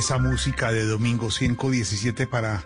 Esa música de domingo 517 para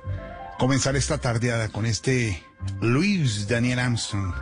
comenzar esta tardeada con este Luis Daniel Armstrong?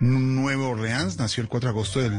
Nuevo Orleans, nació el 4 de agosto del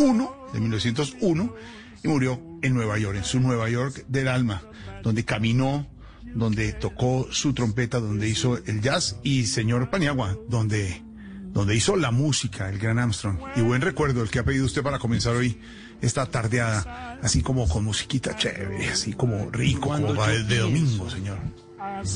1, de 1901, y murió en Nueva York, en su Nueva York del alma, donde caminó, donde tocó su trompeta, donde hizo el jazz, y señor Paniagua, donde, donde hizo la música, el gran Armstrong. Y buen recuerdo el que ha pedido usted para comenzar hoy esta tardeada, así como con musiquita chévere, así como rico, Cuando como va yo de domingo, señor.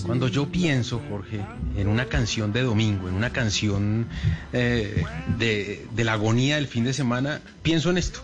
Cuando yo pienso, Jorge, en una canción de domingo, en una canción eh, de, de la agonía del fin de semana, pienso en esto.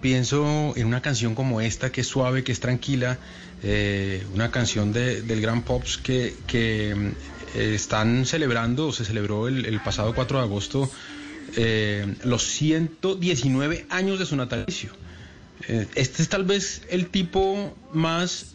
Pienso en una canción como esta, que es suave, que es tranquila, eh, una canción de- del Gran Pops que, que, mm, eh, están celebrando, o se celebró el, el pasado 4 de agosto, eh, los 119 años de su natalicio. Eh, este es tal vez el tipo más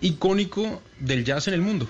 icónico del jazz en el mundo,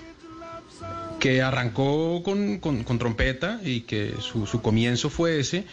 que arrancó con, con- trompeta y que su, comienzo fue ese,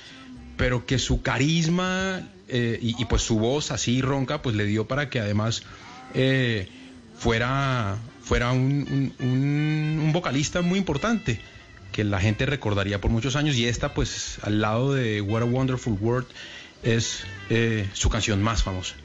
pero que su carisma eh, y, pues su voz así ronca, pues le dio para que además eh, fuera, fuera un- un vocalista muy importante que la gente recordaría por muchos años y esta pues al lado de What a Wonderful World es eh, su canción más famosa.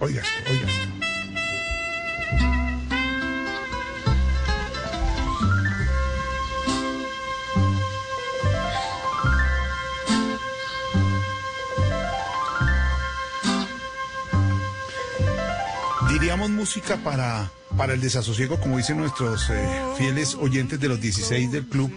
Oiga, oiga. Diríamos música para, para el desasosiego, como dicen nuestros eh, fieles oyentes de los 16 del club,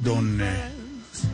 don eh,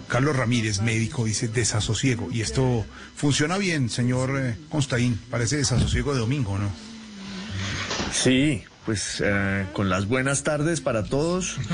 Carlos Ramírez, médico, dice desasosiego. Y esto funciona bien, señor eh, Constaín, parece desasosiego de domingo, ¿no? Sí, pues eh, con las buenas tardes para todos.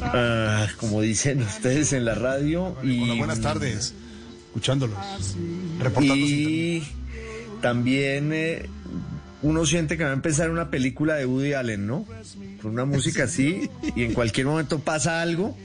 Ah, como dicen ustedes en la radio. Y, Hola, buenas tardes. Escuchándolos. Reportando Y también eh, uno siente que va a empezar una película de Woody Allen, ¿no? Con una música así y en cualquier momento pasa algo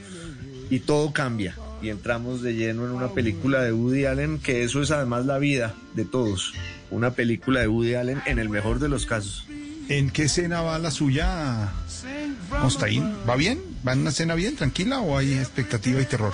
y todo cambia. Y entramos de lleno en una película de Woody Allen, que eso es además la vida de todos. Una película de Woody Allen en el mejor de los casos. ¿En qué escena va la suya, Mostaín, ¿va bien? ¿Va en una escena bien, tranquila o hay expectativa y terror?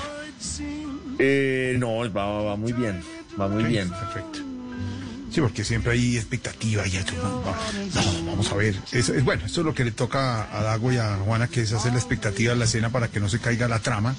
Eh, no, va, va, va muy bien, va muy bien. Perfecto. Porque siempre hay expectativa y. No, vamos a ver. Es, bueno, esto es lo que le toca a Dago y a Juana, que es hacer la expectativa de la escena para que no se caiga la trama.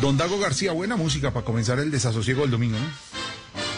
Don Dago García, buena música para comenzar el desasosiego del domingo.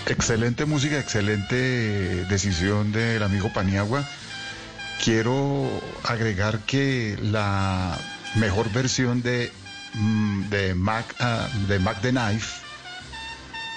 Excelente música, excelente decisión del amigo Paniagua. Quiero agregar que la mejor versión de, mm, de, Mac, ah, de Mac the Knife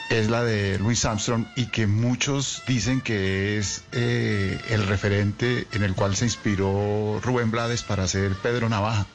es la de Louis Armstrong y que muchos dicen que es eh, el referente en el cual se inspiró Rubén Blades para hacer Pedro Navaja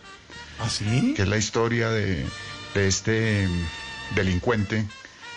¿Ah, sí? que es la historia de, de este mm, delincuente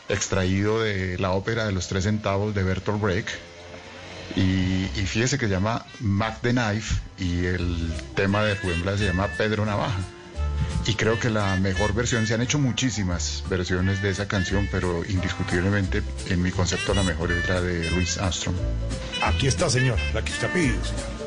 extraído de la ópera de los tres centavos de Bertolt Brecht. Y, y fíjese que se llama Mac the Knife y el tema de Rubén Blades se llama Pedro Navaja. Y creo que la mejor versión, se han hecho muchísimas versiones de esa canción, pero indiscutiblemente en mi concepto la mejor es la de Louis Armstrong. Aquí está, señor, la que está pedido, señor.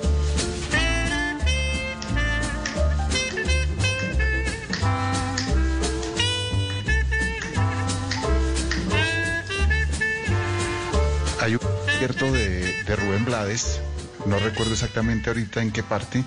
Hay un concierto de, de Rubén Blades, no recuerdo exactamente ahorita en qué parte,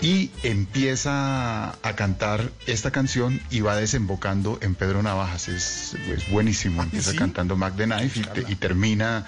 y empieza a cantar esta canción y va desembocando en Pedro Navajas. Es, es buenísimo. Empieza ¿sí? cantando Mac the Knife y, te- y termina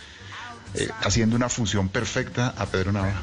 eh, haciendo una fusión perfecta a Pedro Navaja.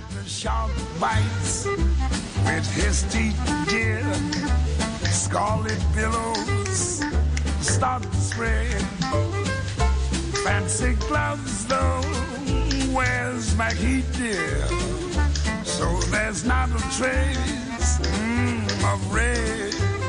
So there's not a trace mm, of.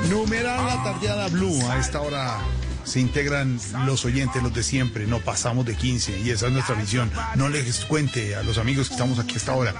Numeral la tardeada Blue. A esta hora se integran los oyentes, los de siempre. No pasamos de 15 y esa es nuestra misión. No les cuente a los amigos que estamos aquí a esta hora.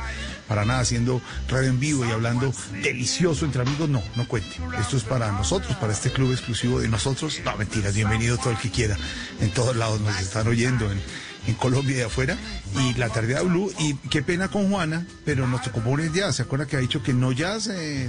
Para nada, haciendo radio en vivo y hablando delicioso entre amigos. No, no cuente. Esto es para nosotros, para este club exclusivo de nosotros. No, mentiras. Bienvenido todo el que quiera. En todos lados nos están oyendo. En, en Colombia y afuera, y la tardeada Blue, y qué pena con Juana, pero nos tocó poner jazz, ¿se acuerda que ha dicho que no jazz, eh,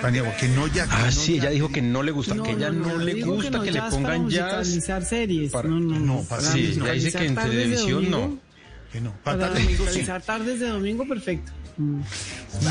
Paniagua, que no jazz? que Ah, no sí, ella jazz? dijo que no le gusta, que ella no, le dijo gusta no que, le jazz para pongan jazz. musicalizar series. para- no, no, no, no. para- Para Sí, ella dice que en de televisión no. Que no, Para para musicalizar tardes de domingo, perfecto.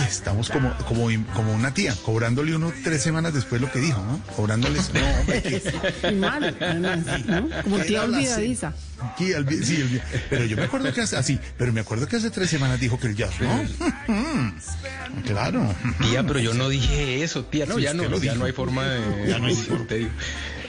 Estamos como, como, como una tía, cobrándole uno tres semanas después lo que dijo, ¿no? Cobrándoles, no, hombre, que- Y mal, además, ¿no? Como tía olvidadiza. Sí, sí, pero yo me acuerdo que hace, así, pero me acuerdo que hace tres semanas dijo que el jazz, ¿no? claro. Tía, pero yo no dije eso, tía, no, ya no, ya no hay forma de... Ya no hay digo.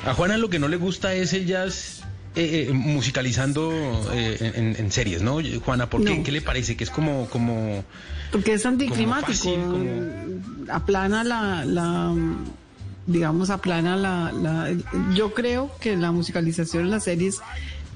A Juana lo que no le gusta es el jazz eh, eh, musicalizando eh, en, en series, ¿no? Juana, ¿por qué? No. ¿Qué le parece? Que es como... como... Porque es anticlimático. fácil, como- Aplana la, la digamos, aplana la, la... Yo creo que la musicalización en las series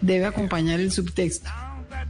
debe acompañar el subtexto.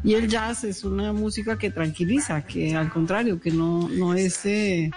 Y el jazz es una música que tranquiliza, que al contrario, que no, no es... eh,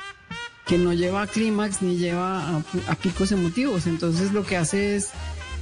que no lleva a clímax ni lleva a, a picos emotivos. Entonces lo que hace es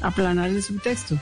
aplanar el subtexto.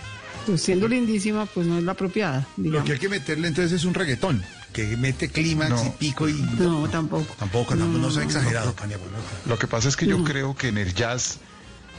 Pues siendo lindísima, pues no es la apropiada, Lo que hay que meterle entonces es un reggaetón, que mete clímax No. y pico y... No, tampoco. Tampoco, no, no, sea exagerado, Paniagua, no. Lo que pasa es que yo creo que en el jazz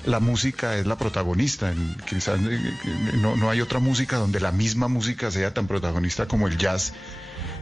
la música es la protagonista. En- Quizás eh, no, no hay otra música donde la misma música sea tan protagonista como el jazz,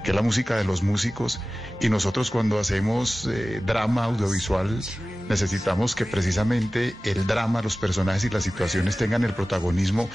que es la música de los músicos. Y nosotros cuando hacemos eh, drama audiovisual necesitamos que precisamente el drama, los personajes y las situaciones tengan el protagonismo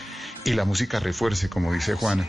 y la música refuerce, como dice Juana.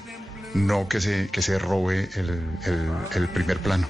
No que se, que se robe el, el- el primer plano.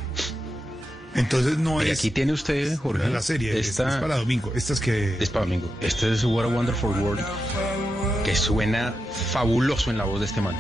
Entonces no Y es aquí tiene usted, Jorge, la serie, esta esta... es para domingo, esta es que... Es para domingo. Este es What a Wonderful World, que suena fabuloso en la voz de este man.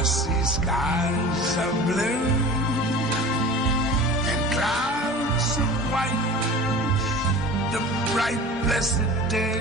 I skies of blue and clouds of white. The bright, blessed day,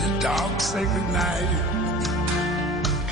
the dark, sacred night.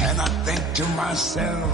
And I think to myself,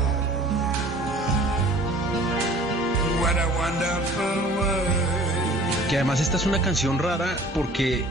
what a wonderful world. Que además esta es una canción rara porque,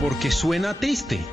porque suena triste.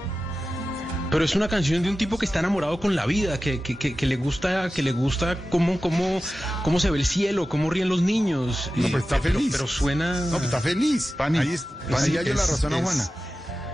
Pero es una canción de un tipo que está enamorado con la vida, que, que, que, que le gusta, que le gusta cómo, cómo, cómo se ve el cielo, cómo ríen los niños. No, pues está pero, feliz. Pero suena. No, pues está feliz. Pani, ahí es, Pani, hallo la es- razón a es- Juana.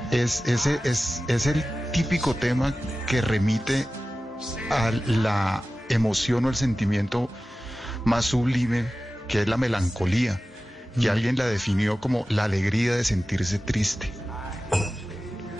Es, ese, es, es el típico tema que remite a la emoción o el sentimiento más sublime, que es la melancolía, que alguien la definió como la alegría de sentirse triste.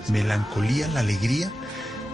Melancolía, la alegría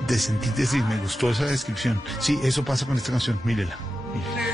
de sentirte triste. Me gustó esa descripción. Sí, eso pasa con esta canción. Mírela. mírela.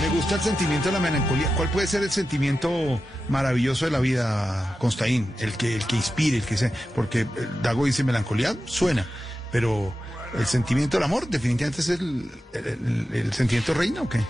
Me gusta el sentimiento de la melancolía. ¿Cuál puede ser el sentimiento maravilloso de la vida, Constaín? El que, el que inspire, el que sea. Porque eh, Dago dice melancolía, suena. Pero el sentimiento del amor, definitivamente es el, el- sentimiento reina o qué?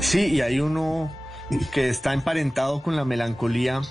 Sí, y hay uno que está emparentado con la melancolía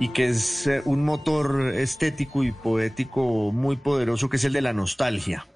y que es eh, un motor estético y poético muy poderoso, que es el de la nostalgia.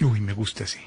Uy, me gusta, sí.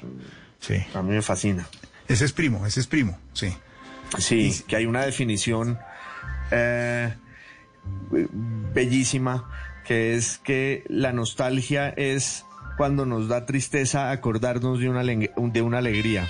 Sí. A mí me fascina. Ese es primo, ese es primo, sí. Sí, que hay una definición eh, bellísima, que es que la nostalgia es cuando nos da tristeza acordarnos de una, de una alegría.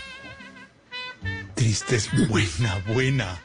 Triste es buena, buena.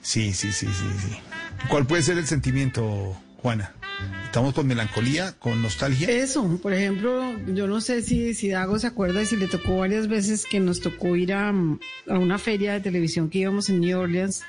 Sí, sí, sí, sí, sí. ¿Cuál puede ser el sentimiento, Juana? Estamos con melancolía, con nostalgia. Eso, por ejemplo, yo no sé si, si Dago se acuerda y si le tocó varias veces que nos tocó ir a, a una feria de televisión que íbamos en New Orleans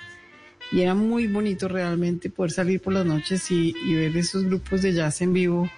y era muy bonito realmente poder salir por las noches y, y ver esos grupos de jazz en vivo.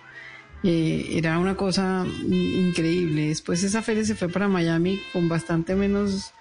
Eh, era una cosa in- increíble. Después esa feria se fue para Miami con bastante menos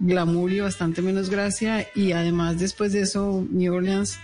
glamour y bastante menos gracia y además después de eso New Orleans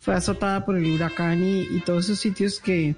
fue azotada por el huracán y, todos esos sitios que,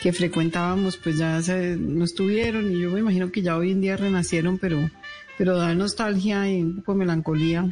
que frecuentábamos pues ya se, no estuvieron y yo me imagino que ya hoy en día renacieron pero, pero da nostalgia y un poco melancolía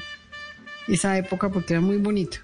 esa época porque era muy bonito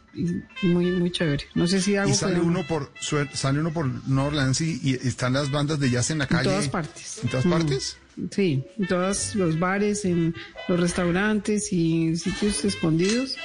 muy muy chévere. No sé si hago Y sale uno por sale uno por New Orleans y, y están las bandas de jazz en la en calle. todas partes. ¿En todas Mm. partes? Sí, en todos los bares, en los restaurantes y sitios escondidos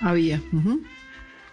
había.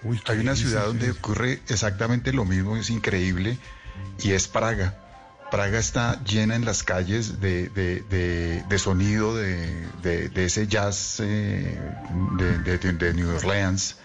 Uy, Hay una ciudad donde ocurre exactamente lo mismo, es increíble, y es Praga. Praga está llena en las calles de, de- de- de sonido de, de- de ese jazz eh, de, de- de- de New Orleans.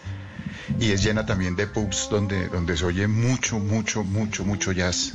Y es llena también de pubs donde, donde se oye mucho, mucho, mucho, mucho jazz.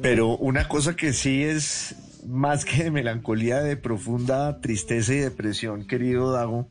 Pero una cosa que sí es más que de melancolía, de profunda tristeza y depresión, querido Dago,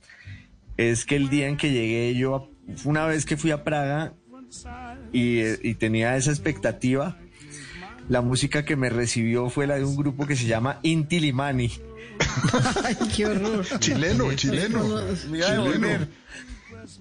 es que el día en que llegué yo, una vez que fui a Praga y, eh, y tenía esa expectativa, la música que me recibió fue la de un grupo que se llama Inti Limani. Ay, qué horror. Chileno, chileno. Chileno. devolver.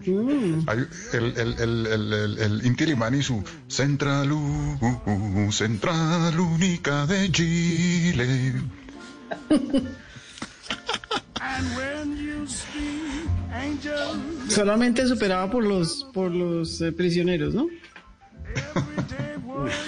Mm. Hay el, el, el, el, el, el su central, uh, central única de Chile. Solamente superado por los por los eh, prisioneros, ¿no?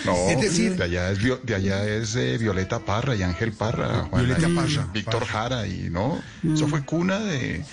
No, Es decir- de allá es, Vio- de allá es eh, Violeta Parra y Ángel Parra, Juana, Violeta Parra, Víctor. Jara, y no, eso fue cuna de,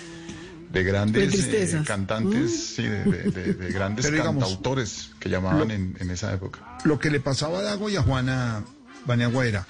de grandes eh, cantantes, sí, de, de- de- de grandes Pero digamos, cantautores que llamaban lo- en, en esa época. Lo que le pasaba a Dago y a Juana Baniagua era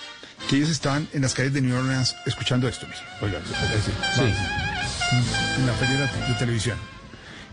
que ellos estaban en las calles de New Orleans escuchando esto. mire. Decir, en la feria de, de televisión.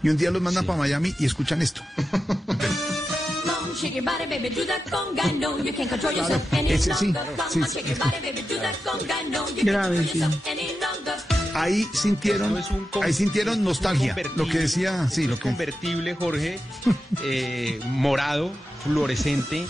Y un día los mandan para Miami y escuchan esto. Ese sí, sí, sí, Grave, sí. Ahí sintieron, es un ahí sintieron nostalgia. convertible. Lo que decía, sí, lo es que convertible, Jorge, eh, morado, fluorescente,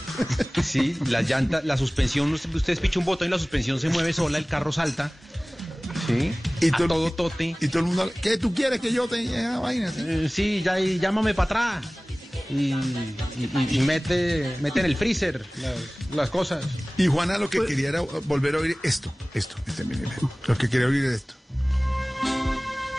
sí, la llanta, la suspensión, usted, usted picha un botón y la suspensión se mueve sola, el carro salta, sí, Y a todo- todo tote, y todo el mundo, ¿qué tú quieres que yo te esa vaina? sí? Eh, sí, ya y llámame para atrás. Y, y- y- y mete, mete en el freezer las, las cosas. Y Juana lo que quería era volver a oír esto, esto, este, mire, mire. Lo que quería oír era esto.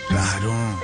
Claro.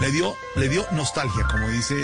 Le dio, le dio nostalgia, como dice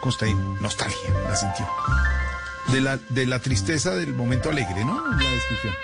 Constaín. Nostalgia, la sintió. de la, de la tristeza del momento alegre, ¿no? La descripción.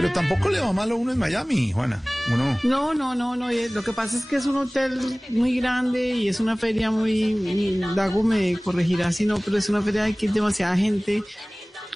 Pero tampoco le va mal a uno en Miami, Juana. Uno. No, no, no, no. y Lo que pasa es que es un hotel muy grande y es una feria muy. Dago me corregirá si no, pero es una feria que hay demasiada gente.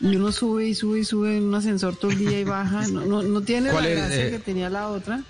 Y uno sube y sube y sube en un ascensor todo el día y baja. No, no, no tiene la ¿Cuál es, gracia eh? que tenía la otra.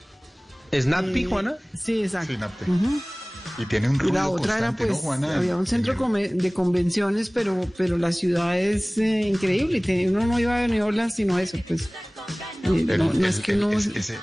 ¿Snappi, Eh, Juana? Sí, exacto. Sí. Y tiene un Y ruido la otra era pues, ¿no, Juana? había un centro de convenciones, pero pero la ciudad es eh, increíble. Te- Uno no iba a New Orleans sino eso, pues. eh, El- no, no el- es que el- no... es- ese,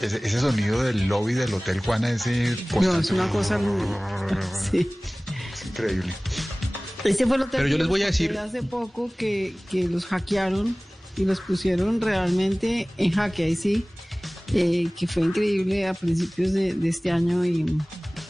ese, ese sonido del lobby del Hotel Juana, ese No, es una cosa... muy- Sí. Es increíble. Ese fue el hotel Pero yo les voy a decir- hace poco que, que los hackearon y los pusieron realmente en jaque, ahí sí, eh, que fue increíble a principios de, de este año y,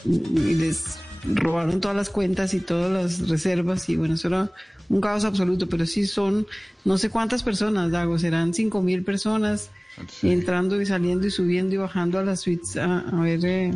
y les robaron todas las cuentas y todas las reservas y bueno, eso era un caos absoluto, pero sí son no sé cuántas personas, Dago, serán cinco mil personas Sí. entrando y saliendo y subiendo y bajando a las suites a, a ver eh,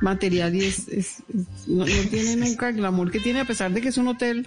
material y es, es- es- no, no tiene nunca el glamour que tiene a pesar de que es un hotel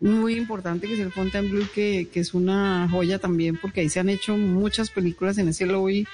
muy importante que es el Fontainebleau que, que es una joya también porque ahí se han hecho muchas películas en ese lobby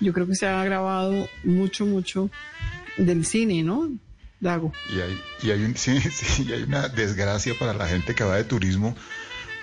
yo creo que se ha grabado mucho mucho del cine ¿no? Dago Y hay, y hay, un, sí, sí, y hay una desgracia para la gente que va de turismo,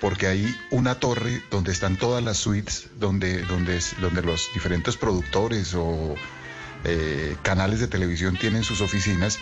porque hay una torre donde están todas las suites, donde, donde, donde los diferentes productores o eh, canales de televisión tienen sus oficinas,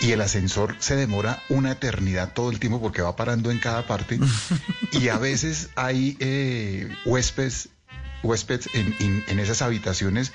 y el ascensor se demora una eternidad todo el tiempo porque va parando en cada parte, y a veces hay eh, huéspedes, huéspedes en, en- en esas habitaciones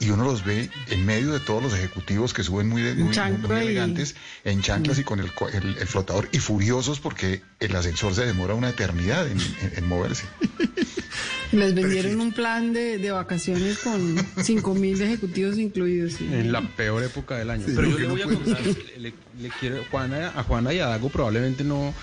y uno los ve en medio de todos los ejecutivos que suben muy, de- muy- muy elegantes, en chanclas y con el, co- el- el flotador, y furiosos porque el ascensor se demora una eternidad en, en- en moverse. les vendieron un plan de, de vacaciones con cinco mil ejecutivos incluidos sí. En la peor época del año. Sí, Pero yo le no voy a contar, le, le quiero, Juana, a Juana y a Dago probablemente no,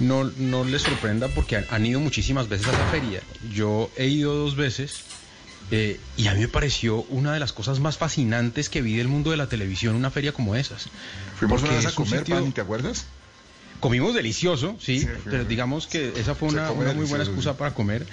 no, no les sorprenda porque han, han ido muchísimas veces a esa feria. Yo he ido dos veces eh, y a mí me pareció una de las cosas más fascinantes que vi del mundo de la televisión, una feria como esas. Fuimos Porque una vez a comer, sitio- ¿te acuerdas? Comimos delicioso, sí, Sí, pero digamos que esa fue una, una muy buena excusa para comer.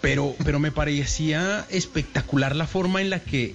Pero, pero me parecía espectacular la forma en la que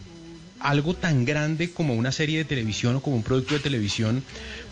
algo tan grande como una serie de televisión o como un producto de televisión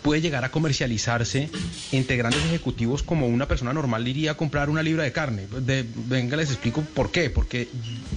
puede llegar a comercializarse entre grandes ejecutivos como una persona normal iría a comprar una libra de carne. Venga, les explico por qué. Porque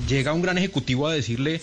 llega un gran ejecutivo a decirle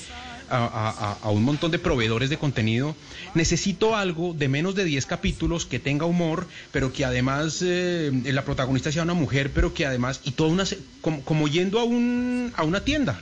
a, a- a- un montón de proveedores de contenido, necesito algo de menos de 10 capítulos que tenga humor, pero que además eh, la protagonista sea una mujer, pero que además, y toda una, como, como yendo a, un, a una tienda.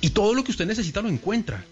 Y todo lo que usted necesita lo encuentra.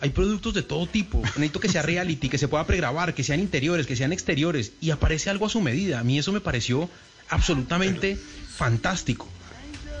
Hay productos de todo tipo. Necesito que sea reality, que se pueda pregrabar, que sean interiores, que sean exteriores. Y aparece algo a su medida. A mí eso me pareció absolutamente fantástico.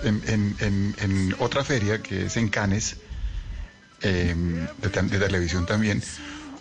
En, en- en- en otra feria que es en Cannes, eh, de, de televisión también,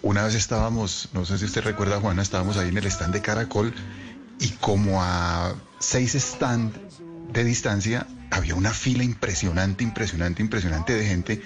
una vez estábamos, no sé si usted recuerda, Juana, estábamos ahí en el stand de Caracol y como a seis stand de distancia había una fila impresionante, impresionante, impresionante de gente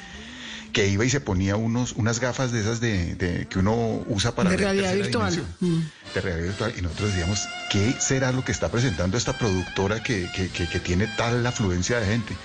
que iba y se ponía unos, unas gafas de esas de, de- que uno usa para de realidad virtual Mm. de realidad virtual y nosotros decíamos, ¿qué será lo que está presentando esta productora que, que- que- que tiene tal afluencia de gente?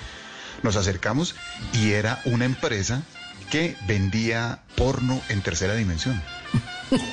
Nos acercamos y era una empresa que vendía porno en tercera dimensión.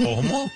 ¿Cómo?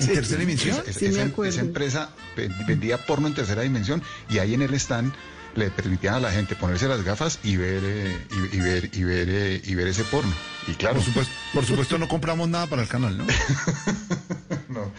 ¿En tercera dimensión? Esa, Sí, esa empresa ven- vendía porno en tercera dimensión y ahí en el stand le permitían a la gente ponerse las gafas y ver eh, y, y ver y ver eh, y ver ese porno. Y claro, Por supuesto, por supuesto no compramos nada para el canal, ¿no? no.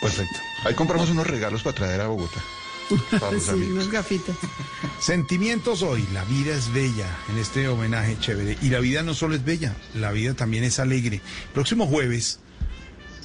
Perfecto. ahí compramos unos regalos para traer a Bogotá. Sí, gafitas Sentimientos hoy, la vida es bella en este homenaje chévere. Y la vida no solo es bella, la vida también es alegre. Próximo jueves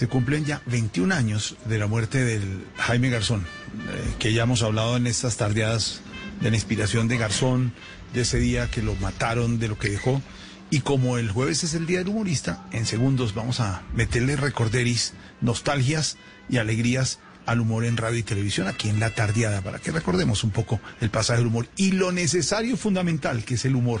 se cumplen ya 21 años de la muerte del Jaime Garzón, eh, que ya hemos hablado en estas tardeadas de la inspiración de Garzón, de ese día que lo mataron, de lo que dejó. Y como el jueves es el día del humorista, en segundos vamos a meterle recorderis, nostalgias y alegrías al humor en radio y televisión aquí en la tardeada para que recordemos un poco el pasaje del humor y lo necesario y fundamental que es el humor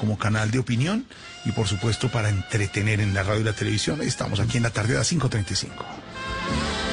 como canal de opinión y por supuesto para entretener en la radio y la televisión. Estamos aquí en la tarde a las 5.35.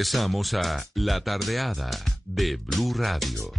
regresamos a La Tardeada de Blue Radio.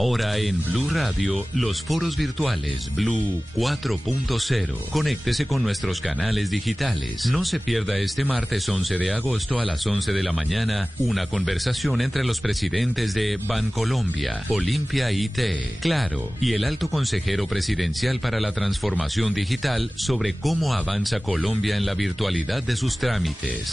Ahora en Blue Radio, los foros virtuales Blue 4.0. Conéctese con nuestros canales digitales. No se pierda este martes 11 de agosto a las 11 de la mañana una conversación entre los presidentes de Bancolombia, Olimpia IT, Claro y el alto consejero presidencial para la transformación digital sobre cómo avanza Colombia en la virtualidad de sus trámites.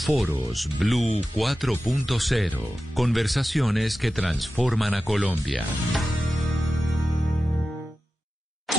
Foros Blue 4.0. Conversaciones que transforman a Colombia.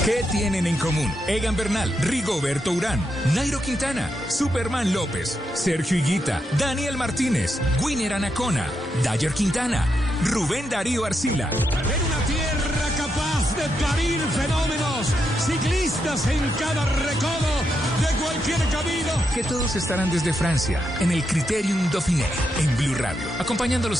¿Qué tienen en común? Egan Bernal, Rigoberto Urán, Nairo Quintana, Superman López, Sergio Higuita, Daniel Martínez, Winner Anacona, Dayer Quintana, Rubén Darío Arcila. En una tierra capaz de parir fenómenos, ciclistas en cada recodo de cualquier camino. Que todos estarán desde Francia, en el Criterium Dauphiné, en Blue Radio, acompañando a los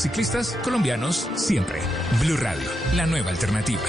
ciclistas colombianos siempre. Blue Radio, la nueva alternativa.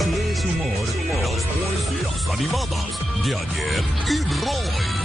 Es humor, las poesías animadas de ayer y Roy.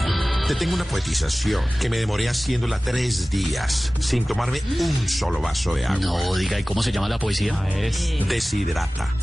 Te tengo una poetización que me demoré haciéndola tres días sin tomarme un solo vaso de agua. No, diga, ¿y cómo se llama la poesía? es deshidrata.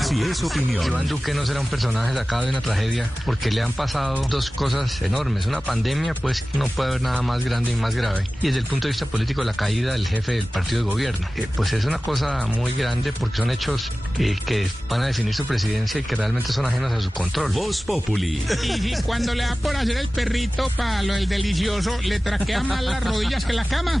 Si es opinión, Iván Duque no será un personaje sacado de una tragedia porque le han pasado dos cosas enormes. Una pandemia, pues no puede haber nada más grande y más grave. Y desde el punto de vista político, la caída del jefe del partido de gobierno. Eh, pues es una cosa muy grande porque son hechos eh, que van a definir su presidencia y que realmente son ajenos a su control. Voz Populi. Y cuando le da por hacer el perrito para lo del delicioso, le traquea más las rodillas que la cama.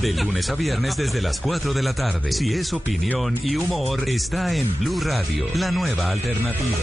De lunes a viernes desde las 4 de la tarde. Si es opinión y humor, está en Blue Radio, la nueva alternativa.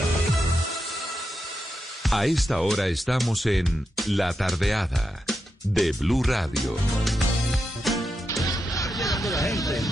A esta hora estamos en La Tardeada de Blue Radio.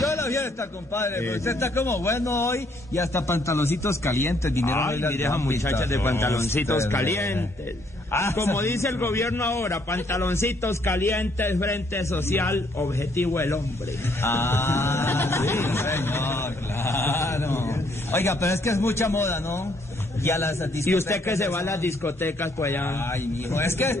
Yo la fiesta, compadre, pero usted está como bueno hoy y hasta pantaloncitos calientes vinieron Ay, mire esas muchachas de pantaloncitos calientes. Ah, Como dice el gobierno ahora, pantaloncitos calientes, frente social, objetivo el hombre. Ah, sí, señor, claro. Oiga, pero es que es mucha moda, ¿no? Y a las Y usted que se va a las discotecas pues allá. Ay, mijo, es que es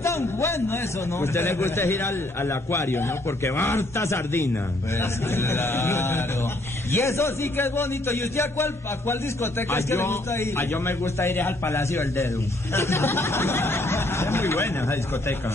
tan bueno eso, ¿no? A usted le gusta ir al, al acuario, ¿no? Porque va harta sardina. Pues claro. Y eso sí que es bonito. ¿Y usted a cuál, a cuál discoteca A es que le gusta ir? a yo me gusta ir al Palacio del Dedo. es muy buena esa discoteca.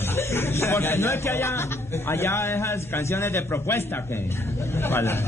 Porque no es que haya, haya esas canciones de propuesta que para, la-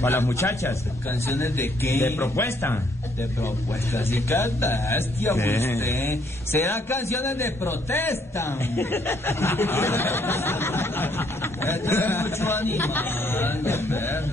para las muchachas. ¿Canciones de qué? De propuesta. De propuesta, sí, bestia ¿Qué? usted. Serán canciones de protesta. Esto es mucho animal.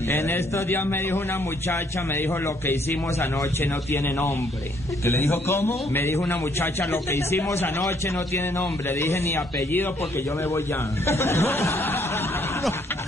En estos días me dijo una muchacha, me dijo lo que hicimos anoche no tiene nombre. ¿Que le dijo cómo? Me dijo una muchacha, lo que hicimos anoche no tiene nombre. Dije ni apellido porque yo me voy ya.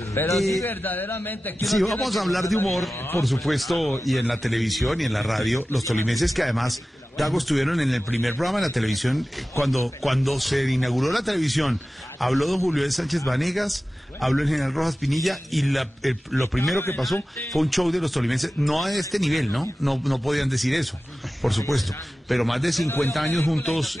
Pero sí, verdaderamente. Si vamos a hablar de humor, por supuesto, y en la televisión y en la radio, los tolimenses que además, Dago, estuvieron en el primer programa de la televisión, eh, cuando, cuando se inauguró la televisión, habló don Julio Sánchez Vanegas, habló el general Rojas Pinilla, y la- lo primero que pasó fue un show de los tolimenses, no a este nivel, ¿no? No, no podían decir eso, por supuesto, pero más de 50 años juntos,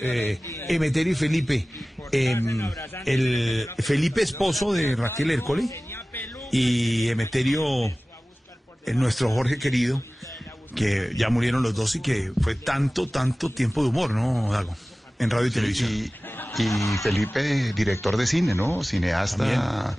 eh, Emeterio y Felipe, em, el Felipe esposo de Raquel Hércole, y Emeterio, eh, nuestro Jorge querido, que ya murieron los dos y que fue tanto, tanto tiempo de humor, ¿no, Dago? En radio y televisión. Y, y Felipe, director de cine, ¿no? Cineasta.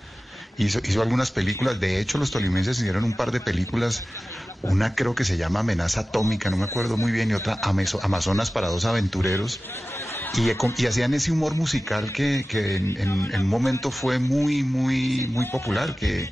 Hizo, hizo algunas películas. De hecho, los tolimenses hicieron un par de películas Una creo que se llama Amenaza Atómica, no me acuerdo muy bien, y otra Amazonas para dos aventureros. Y, y hacían ese humor musical que, que en, en- en un momento fue muy, muy, muy popular, que,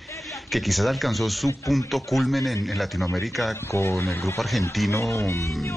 que quizás alcanzó su punto culmen en, en Latinoamérica con el grupo argentino. mm,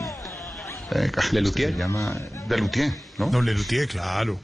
eh, Se llama Lelutier, ¿no? No, Lelutier, claro.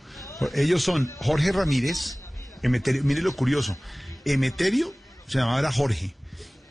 Ellos son Jorge Ramírez, Emeterio, mire lo curioso, Emeterio se llamaba era Jorge,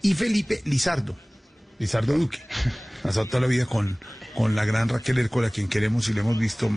y Felipe Lizardo, Lizardo Duque. Pasó toda la vida con, con la gran Raquel Hércole, a quien queremos y le hemos visto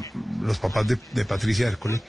los papás de, de Patricia Hércole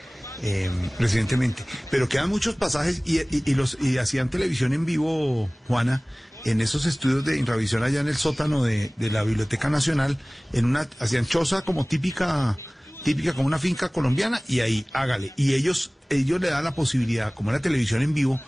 eh, recientemente. Pero quedan muchos pasajes y, y- los, y hacían televisión en vivo, Juana, en esos estudios de Inravisión allá en el sótano de, de la Biblioteca Nacional, en una, hacían choza como típica, típica como una finca colombiana, y ahí hágale. Y ellos, ellos le dan la posibilidad, como era televisión en vivo,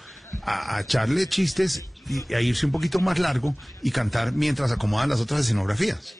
a, a echarle chistes y a irse un poquito más largo y cantar mientras acomodan las otras escenografías.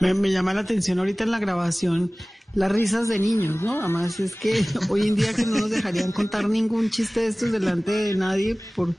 Me, me llama la atención ahorita en la grabación las risas de niños, ¿no? Además es que hoy en día que no nos dejarían contar ningún chiste de estos delante de nadie por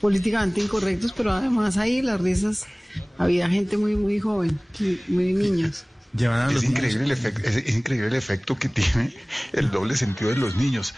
políticamente incorrectos, pero además ahí las risas, había gente muy, muy joven, muy, muy niños. Llevan a Es los niños. increíble, el efecto, es, es increíble el efecto que tiene el doble sentido de los niños.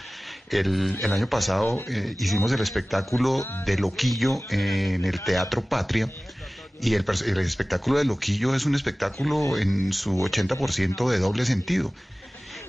El, el año pasado eh, hicimos el espectáculo de Loquillo en el Teatro Patria y el, espectáculo de Loquillo es un espectáculo en su 80% de doble sentido.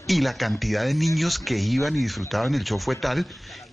Y la cantidad de niños que iban y disfrutaban el show fue tal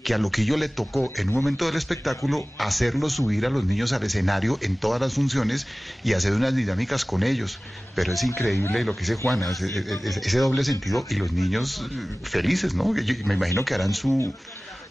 que a Loquillo le tocó en un momento del espectáculo hacerlo subir a los niños al escenario en todas las funciones y hacer unas dinámicas con ellos. Pero es increíble lo que dice Juana, ese, ese- doble sentido y los niños felices, ¿no? Yo me imagino que harán su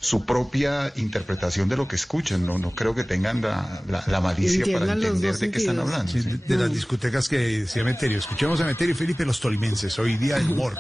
su propia interpretación de lo que escuchan, no, no creo que tengan la, la- la malicia para Entiendan entender de qué están hablando. Sí, sí. de, de las discotecas que decía Emeterio. Escuchemos a Emeterio y Felipe los tolimenses. Hoy día del humor.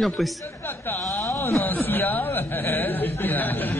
No, pues.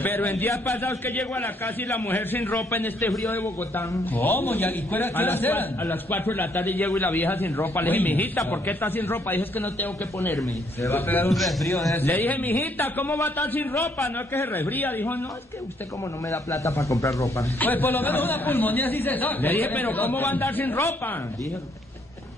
Pero en días pasados que llego a la casa y la mujer sin ropa en este frío de Bogotá. ¿Cómo? ¿Y a- las, eran? cua- a las 4 de la tarde llego y la vieja sin ropa. Le dije, Uy, mijita. ¿por qué estás sin ropa? Dije, es que no tengo que ponerme. Se va a pegar un resfrío de eso. Le dije, mijita, ¿cómo va a estar sin ropa? No es que se resfría. Dijo, no, es que usted como no me da plata para comprar ropa. Pues por lo menos una pulmonía sí se saca. Le dije, pero ¿cómo va a andar sin ropa? Dije,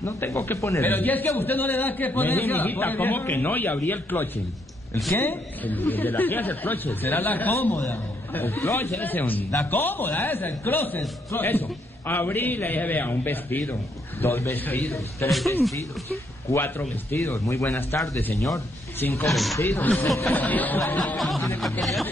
no tengo que ponerme. Pero ya es que a usted no le da que poner. dije, mijita, ¿cómo que no? Y abrí el cloche. ¿El qué? El, el de la es el cloche. Será la cómoda. El cloche ese. Un... La cómoda esa, el closet. Eso. Abrí y le dije, vea, un vestido, dos vestidos, tres vestidos, cuatro vestidos. Muy buenas tardes, señor. Cinco vestidos.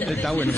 Está bueno.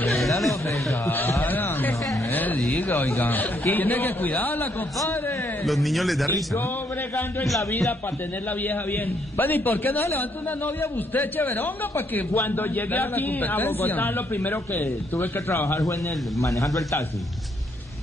Regala, no me diga, oiga. Tiene que cuidarla, compadre. Los niños les da risa. yo bregando en la vida para tener la vieja bien. Bueno, ¿y por qué no se levanta una novia usted, chéveronga, para que Cuando llegué la aquí a. Bogotá, lo primero que tuve que trabajar fue en el, manejando el taxi.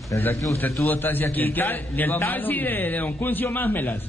¿Verdad que usted tuvo taxi aquí? El, ¿Qué? ta- el ¿Iba taxi de, de Don Cuncio Másmelas.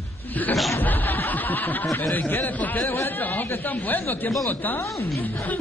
Pero ¿y qué? ¿Por qué dejó el trabajo que es tan bueno aquí en Bogotá?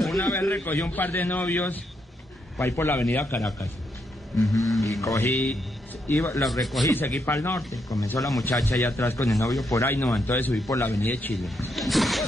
Una vez recogí un par de novios para ir por la avenida Caracas. Y cogí, iba, los recogí y seguí para el norte. Comenzó la muchacha allá atrás con el novio por ahí, no, entonces subí por la avenida de Chile.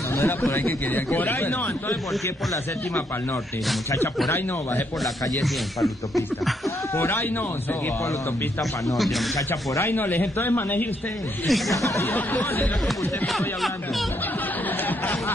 No, no era por ahí que quería que Por ahí no, entonces volteé por la séptima para el norte. Y la muchacha por ahí no, bajé por la calle 100 para la autopista. Por ahí no, seguí por la autopista para el norte. Y la muchacha por ahí no, le dije, entonces maneje usted. Y yo, no, si no es como usted que estoy hablando.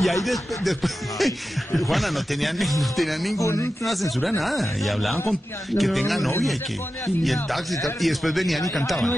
Y ahí después, después Juana, no tenían, no tenían ninguna censura, nada. Y hablaban con que tenga novia y que y el taxi y tal. Y después venían y cantaban.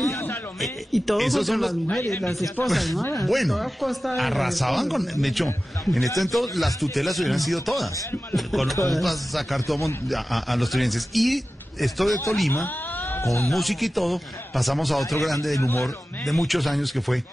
Y todo Esos con son las mujeres, las esposas, ¿no? Bueno, arrasaban con. De hecho, en este momento las tutelas hubieran sido todas. Con, con- para sacar todo a, a- a los tolimenses. Y esto de Tolima, con música y todo, pasamos a otro grande del humor de muchos años que fue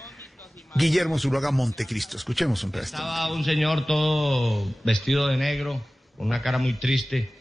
Guillermo Zuluaga Montecristo. Escuchemos un pedacito. Estaba un señor todo vestido de negro, con una cara muy triste.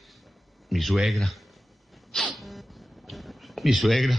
Mi suegra. Mi suegra.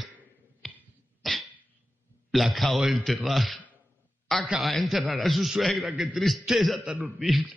La acabo de enterrar. Acaba de enterrar a su suegra, qué tristeza tan horrible.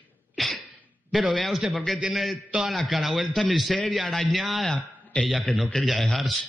Pero vea usted por qué tiene toda la cara vuelta miseria, arañada. Ella que no quería dejarse.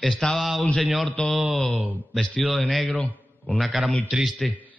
Estaba un señor todo vestido de negro, con una cara muy triste.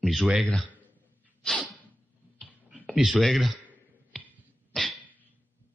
Mi suegra. Mi suegra.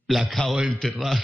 La acabo de enterrar.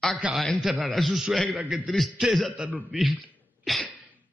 Acaba de enterrar a su suegra. Qué tristeza tan horrible.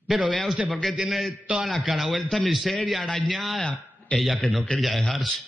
Pero vea usted por qué tiene toda la cara vuelta miseria, arañada. Ella que no quería dejarse.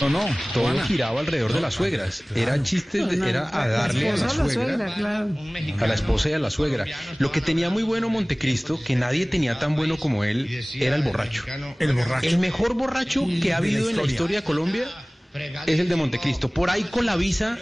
No, no, todo giraba alrededor de las suegras. Era chiste, de- era a darle a la suegra, claro. a la esposa y a la suegra. Lo que tenía muy bueno Montecristo, que nadie tenía tan bueno como él, era el borracho. El borracho. El mejor borracho que ha habido en la historia. historia de Colombia es el de Montecristo. Por ahí con la visa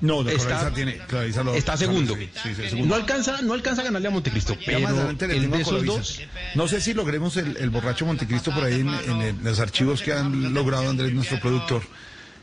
No, de está, tiene. Lo- está segundo. Sí, sí, segundo. No alcanza, no alcanza a ganarle a Montecristo, pero el de esos dos No sé si logremos el, el borracho Montecristo por ahí en, en el- los archivos que han logrado Andrés, nuestro productor,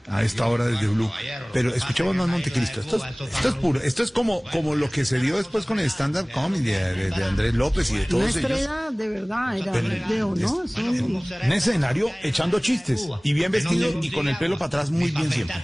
a esta hora desde Blue. Pero escuchemos más Montecristo. Esto es, esto es puro. Esto es como, como lo que se dio después con el stand-up comedy de, de- Andrés López y de Una todos ellos. estrella de verdad, era Pero- Leo, ¿no? Eso- Un escenario echando chistes y bien vestido y con el pelo para atrás muy bien siempre.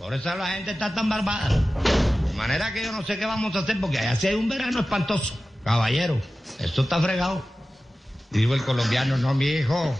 Por eso la gente está tan barbada. De manera que yo no sé qué vamos a hacer porque allá sí hay un verano espantoso. Caballero, esto está fregado. Dijo el colombiano, no, mi hijo.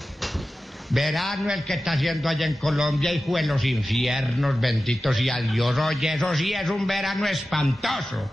Verano el que está haciendo allá en Colombia, hijo de los infiernos, benditos y a Dios. Oye, eso sí es un verano espantoso.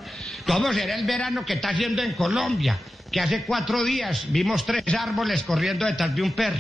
¿Cómo será el verano que está haciendo en Colombia? Que hace cuatro días vimos tres árboles corriendo detrás de un perro.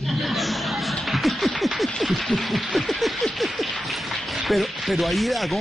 Pero, pero ahí hago,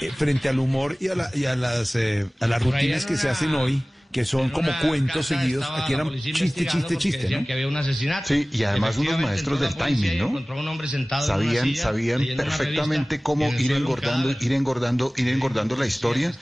eh, frente al humor y a, la- y a las, eh, a las rutinas que se hacen hoy, que son como cuentos seguidos, aquí eran chiste, chiste, chiste, ¿no? que había un asesinato. Sí, y además unos maestros del timing, ¿no? un hombre sentado en una Sabían, silla, sabían perfectamente cómo ir engordando, cadáver. ir engordando, ir engordando la historia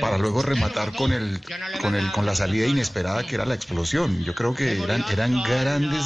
para luego rematar con el, con el, con la salida inesperada que era la explosión. Yo creo que eran, eran grandes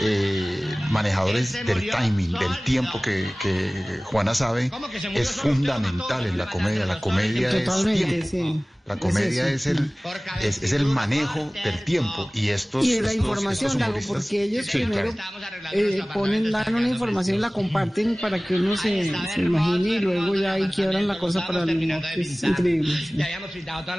eh, manejadores del timing, del tiempo que, que Juana sabe es fundamental en la comedia. La comedia es tiempo. sí. La comedia Es el es, es el manejo del tiempo y estos Y la estos- información, estos humoristas- porque ellos Sí, primero claro. eh, ponen, dan una información y la comparten para que uno se, se imagine y luego ya ahí quiebran la cosa para que Es increíble. sí. Ya habíamos pintado todas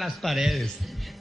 las paredes.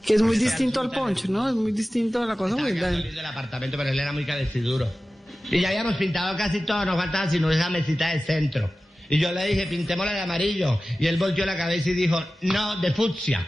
Que es muy distinto al poncho, ¿no? Es muy distinto a la cosa. Estaba Pues, del apartamento, pero él era muy cabeciduro. Y ya habíamos pintado casi todo, nos faltaba sino esa mesita de centro. Y yo le dije, pintémosla de amarillo. Y él volteó la cabeza y dijo, no, de fucsia.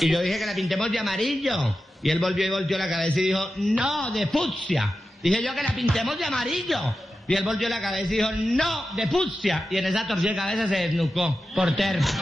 Y yo dije que la pintemos de amarillo. Y él volvió y volteó la cabeza y dijo, no, de fucsia. Dije yo que la pintemos de amarillo. Y él volteó la cabeza y dijo, no, de fucsia. Y en esa torcida cabeza se desnucó, por termo.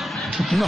No.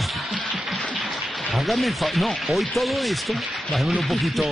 Hágame el favor. No, hoy todo esto, bajémoslo un poquito,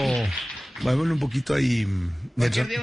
bajémoslo un poquito ahí. mm.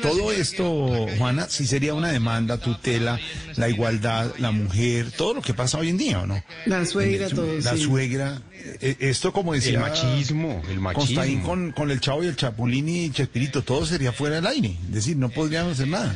Todo esto, Juana, sí sería una demanda, tutela, la igualdad, la mujer, todo lo que pasa hoy en día, ¿o no? La suegra, todo. La sí. suegra, eh, esto como decía... El machismo, el machismo. Constaín con, con el Chavo y el Chapulín y Chespirito, todo sería fuera del aire. Es decir, no podríamos hacer nada.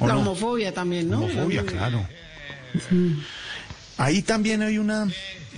¿o La no? homofobia también, ¿no? Homofobia, claro. Ahí también hay una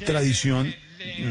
tradición,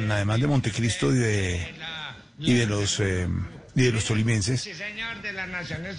además de Montecristo y de, y de los eh, y de los tolimenses.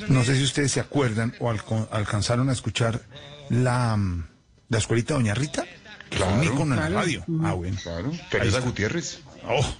No sé si ustedes se acuerdan o alco- alcanzaron a escuchar la, mm, la escuelita Doña Rita. Claro. Un ícono en la Claro. radio. Ah, bueno. Claro. Teresa. Gutiérrez. Oh.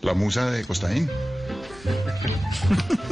La musa de Costaín.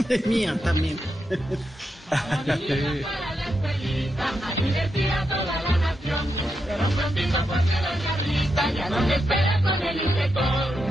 Es mía también.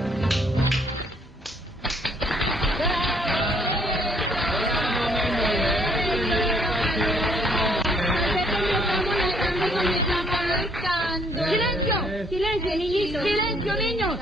Silencio, silencio, niñitos. Silencio, niños.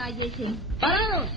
Parados.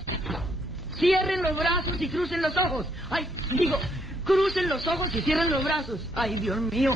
Cierren los brazos y crucen los ojos. Ay, digo, crucen los ojos y cierren los brazos. Ay, Dios mío.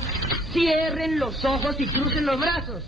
Cierren los ojos y crucen los brazos.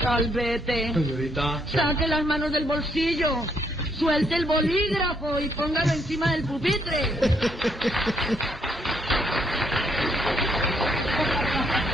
Salvete. Señorita. Saque las manos del bolsillo. Suelte el bolígrafo y póngalo encima del pupitre.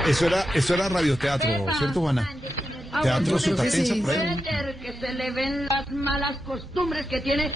Eso era, eso era radioteatro, ¿cierto, Juana? Teatro Sutatensa, por ahí. Suéter, que se le ven las malas costumbres que tiene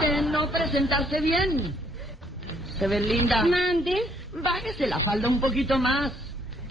de no presentarse bien. Se ve linda. Mande. Bájese la falda un poquito más.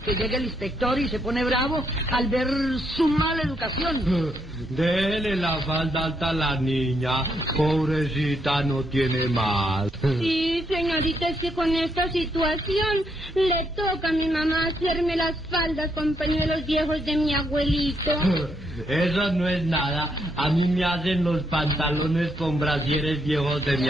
Que llegue el inspector y se pone bravo al ver su mala educación. Dele la falda alta a la niña. Pobrecita, no tiene más. Sí, señorita, es que con esta situación le toca a mi mamá hacerme las faldas con pañuelos viejos de mi abuelito. Eso no es nada. A mí me hacen los pantalones con brasieres viejos de mi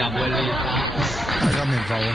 abuelita. Hágame el favor.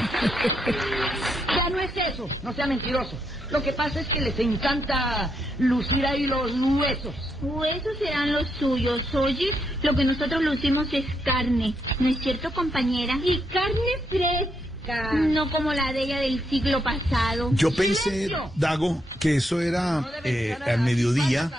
Ya no es eso, no sea mentiroso. Lo que pasa es que les encanta lucir ahí los huesos. Huesos serán los suyos, oye. Lo que nosotros lucimos es carne. ¿No es cierto, compañera? Y carne fresca. No como la de ella del siglo pasado. Yo pensé, Dago, que eso era eh, al mediodía.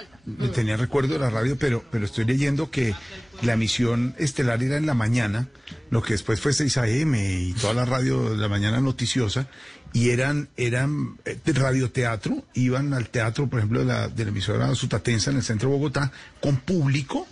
Tenía recuerdo de la radio, pero, pero estoy leyendo que la emisión estelar era en la mañana, lo que después fue 6 AM y toda la radio de la mañana noticiosa, y eran, eran eh, de radioteatro, iban al teatro, por ejemplo, de la, de la emisora Sutatensa en el centro de Bogotá, con público.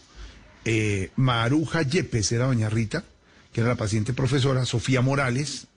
Eh, Maruja Yepes era doña Rita, que era la paciente profesora, Sofía Morales,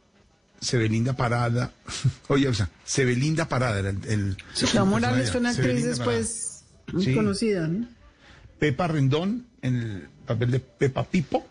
Sebelinda Parada, oye, o sea, Sebelinda Parada era el... el Sofía Morales fue una actriz Sebelinda Parada. Muy Sí. conocida, ¿no? Pepa Rendón en el papel de Pepa Pipo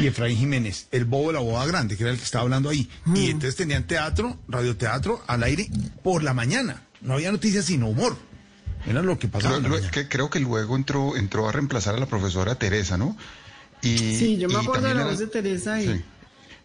y Efraín Jiménez, el bobo de la boda grande, que era el que estaba hablando ahí. Y entonces tenían teatro, radioteatro al aire por la mañana. No había noticias sino humor. Era lo que pasaba. Creo, lo- que- creo que luego entró, entró a reemplazar a la profesora Teresa, ¿no? Y, Sí, yo me acuerdo de también la voz de Teresa y... Sí.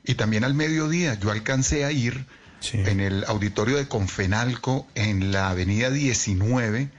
Y también al mediodía yo alcancé a ir en el auditorio de Confenalco en la avenida 19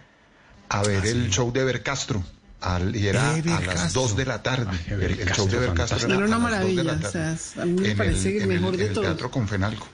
a ver el show de Ever Castro. Al- y era Ever a las Castro. 2 de la tarde. Ever el, el show de Ever Castro Era una a las 2 de la maravilla, o tarde. sea, a mí me En parece el- el en mejor el- de el todos. Teatro Confenalco.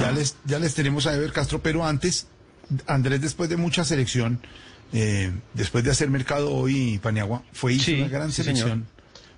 Ya les, ya les tenemos a Ever Castro, pero antes, Andrés, después de mucha selección, eh, después de hacer Mercado Hoy y Paniagua, fue hizo Sí, una gran sí, selección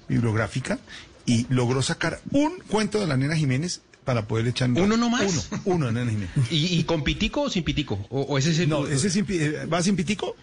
bibliográfica y logró sacar un cuento de la nena Jiménez para poder echar ¿Uno nomás? Uno, uno nena Jiménez. ¿Y, y con pitico o sin pitico? ¿O, o ese es el- No, ese sin, eh, ¿va sin pitico?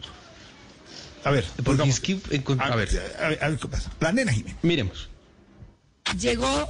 A ver, Porque es que a, a ver. a ver, a ver qué pasa. La nena Jiménez. Miremos. Llegó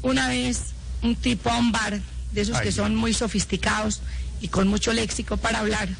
una vez un tipo a un bar, de esos Ay, que son muy sofisticados y con mucho léxico para hablar.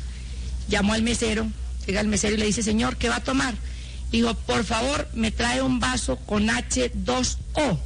Llamó al mesero, llega el mesero y le dice, señor, ¿qué va a tomar? Dijo, por favor, me trae un vaso con H2O.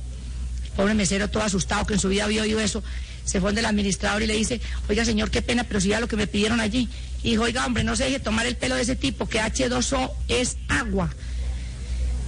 Pobre mesero, todo asustado, que en su vida había oído eso, se fue donde el administrador y le dice, oiga, señor, qué pena, pero si ya lo que me pidieron allí. Y dijo, oiga, hombre, no se deje tomar el pelo de ese tipo, que H2O es agua.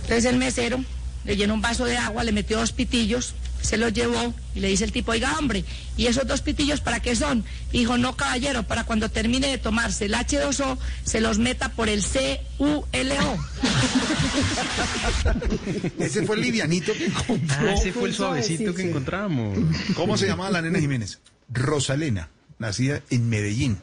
Entonces el mesero le llenó un vaso de agua, le metió dos pitillos, se los llevó y le dice el tipo, oiga hombre, ¿y esos dos pitillos para qué son? Y dijo, no caballero, para cuando termine de tomarse el H2O, se los meta por el C-U-L-O. Ese fue el livianito que encontró. Ah, ese fue el suavecito que encontramos. ¿Cómo se llamaba la nena Jiménez? Rosalena, nacida en Medellín.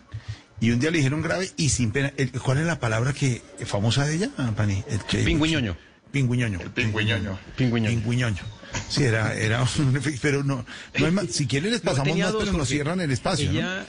Y un día le dijeron grave y sin pena. ¿Cuál es la palabra que famosa de ella, Pani? El que- Pingüiñoño. Pingüiñoño. El pingüiñoño. Pingüiñoño. Pingüiñoño. Sí, era, era un efecto, pero no, no hay más. Si quieren les pasamos más, pero nos cierran el espacio. ¿no? Ella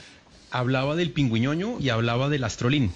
hablaba del pingüiñoño y hablaba del astrolín.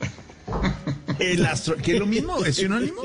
El astro, ¿qué es lo mismo? ¿Es sinónimo?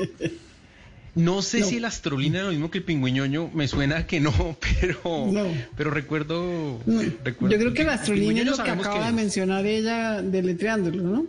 No sé si el astrolín era lo mismo que el pingüiñoño, me suena que no, pero, pero recuerdo, recuerdo Yo creo que la astrolínea es lo que acaba que- de mencionar ella deletreándolo, ¿no?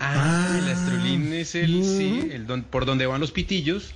Ah, el astrolín es el, sí, el don- por donde van los pitillos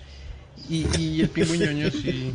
y, y el pingüiñoño sí.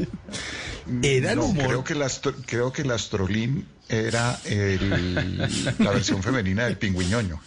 Era el No, humor. Creo que, el astro- creo que el astrolín era el- la versión femenina del pingüiñoño.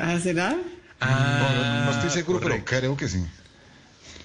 Ah, ¿será? No, no- no estoy seguro, pero creo que sí.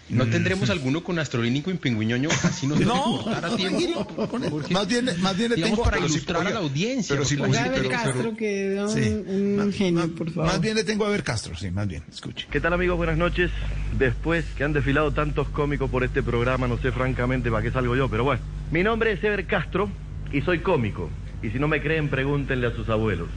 ¿No tendremos alguno con astrolín y pingüiñoño? Así nos No, cortar a no, tiempo. Más bien, más bien le tengo para ilustrar a la audiencia. pero si Oiga, a ver, pero- Castro, pero- que un, Sí. un genio, por favor. Más bien le tengo a ver Castro, sí, más bien. Escuche. ¿Qué tal amigos? Buenas noches. Después que han desfilado tantos cómicos por este programa, no sé francamente para qué salgo yo, pero bueno. Mi nombre es Ever Castro y soy cómico. Y si no me creen, pregúntenle a sus abuelos.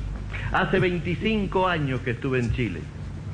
Hace 25 años que estuve en Chile.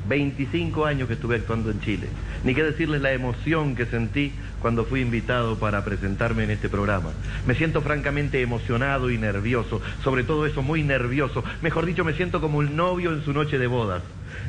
25 años que estuve actuando en Chile. Ni qué decirles la emoción que sentí cuando fui invitado para presentarme en este programa. Me siento francamente emocionado y nervioso, sobre todo eso, muy nervioso. Mejor dicho, me siento como un novio en su noche de bodas.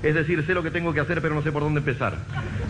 Es decir, sé lo que tengo que hacer, pero no sé por dónde empezar.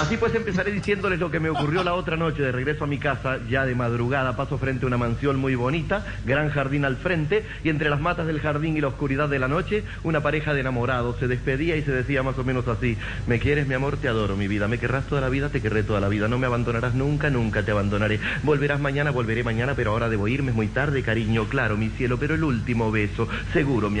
Así pues empezaré diciéndoles lo que me ocurrió la otra noche de regreso a mi casa, ya de madrugada, paso frente a una mansión muy bonita, gran jardín al frente, y entre las matas del jardín y la oscuridad de la noche, una pareja de enamorados se despedía y se decía más o menos así, me quieres, mi amor, te adoro, mi vida, me querrás toda la vida, te querré toda la vida, no me abandonarás nunca, nunca te abandonaré, volverás mañana, volveré mañana, pero ahora debo irme, es muy tarde, cariño, claro, mi cielo, pero el último beso, seguro, mi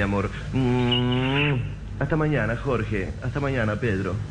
amor. Mm. Hasta mañana, Jorge. Hasta mañana, Pedro.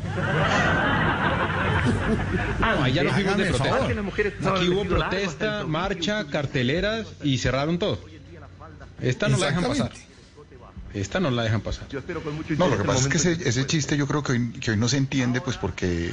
Ah, ahí ya fuimos de protesta. Aquí hubo protesta, marcha, carteleras y cerraron todo. Esta no la dejan pasar. Esta no la dejan pasar. No, lo que pasa es que momento ese, ese chiste yo creo que hoy, que hoy no se entiende, pues porque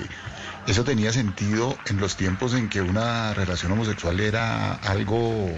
eso tenía sentido en los tiempos en que una relación homosexual era algo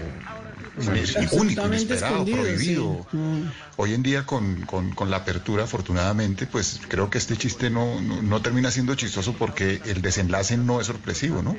único, inesperado, prohibido. sí. Mm. Hoy en día con, con- con la apertura, afortunadamente, pues creo que este chiste no, no, no termina siendo chistoso porque el desenlace no es sorpresivo, ¿no?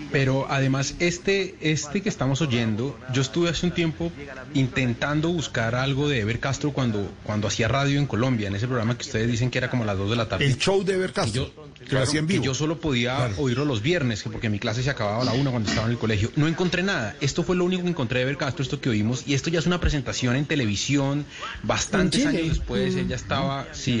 Pero además, este, este que estamos oyendo, yo estuve hace un tiempo intentando buscar algo de Ever Castro cuando, cuando hacía radio en Colombia, en ese programa que ustedes dicen que era como a las 2 de la tarde. El show de Ever Castro, que lo Claro, hacía en vivo. que yo solo podía oírlo los viernes, que porque mi clase se acababa a la una cuando estaba en el colegio. No encontré nada. Esto fue lo único que encontré de Ever Castro, esto que oímos. Y esto ya es una presentación en televisión, bastantes En años después. Mm. Ella estaba, sí,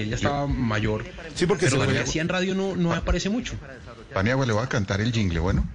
ella estaba mayor. Sí, porque pero lo que hacía en radio no, no aparece mucho. Paniagua le va a cantar el jingle, bueno.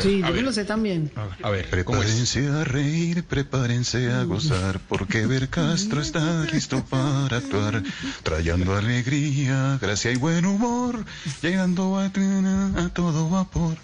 Sí, yo me lo sé también. A ver, ¿cómo es? Prepárense a reír, prepárense a gozar, porque Ver Castro está listo para actuar, trayendo alegría, gracia y buen humor, llegando a, a todo vapor.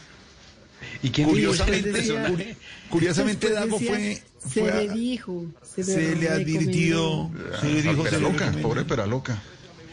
¿Y quién Curiosamente, decía- curi- curiosamente Dago fue, Se le dijo. Se, se le advirtió, se le dijo, se recomendó. pobre Peraloca.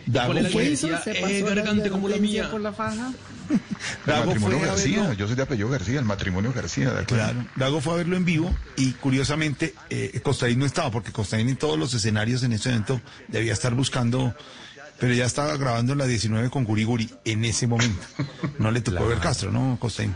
Dago ¿Cuál era el fue, Se "Eh, pasó gargante como la mía"? por la faja. El Dago matrimonio fue García, verlo. yo soy de apellido García, el matrimonio García, de acuerdo. Claro, Dago fue a verlo en vivo y curiosamente eh, Costaín no estaba porque Costaín en todos los escenarios en ese evento debía estar buscando, pero ya estaba grabando en la 19 con Guri Guri en ese momento. No le tocó ver Castro, ¿no, Costaín?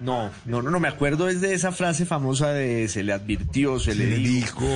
No, no, no, no, me acuerdo es de esa frase famosa de se le advirtió, se, le, dijo.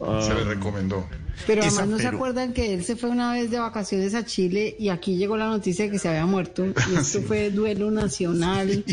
Ah, Se le recomendó. Pero Esa, además no se acuerdan que él se fue una vez de vacaciones a Chile y aquí llegó la noticia de que se había muerto. Y esto fue duelo nacional.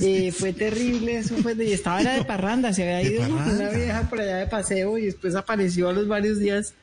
Eh, fue terrible, eso fue de, y estaba era de parranda, se había ido una vieja por allá de paseo y después apareció a los varios días.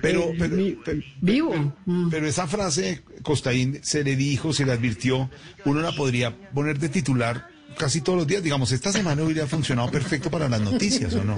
Pero, eh, pero, vi- pero- vivo. Mm. pero esa frase, Costaín, se le dijo, se le advirtió, uno la podría poner de titular casi todos los días. Digamos, esta semana hubiera funcionado perfecto para las noticias, ¿o no?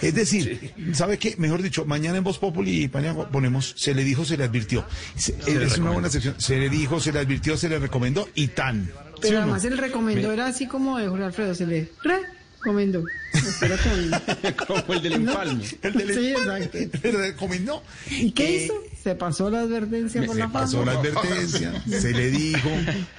Es decir, ¿sabe qué? Mejor dicho, mañana en Voz Populi y Paniagua ponemos, se le dijo, se le advirtió. Se- le es una buena sección. Se le dijo, se le advirtió, se le recomendó y tan. ¿Sí Pero o no? además el recomendó era así como de Jorge Alfredo, se le recomendó. Con- Como el del empalme. El del- Sí, exacto. Le recomendó. ¿Y qué Eh, hizo? Se pasó la advertencia por Se la pasó la advertencia, se le dijo,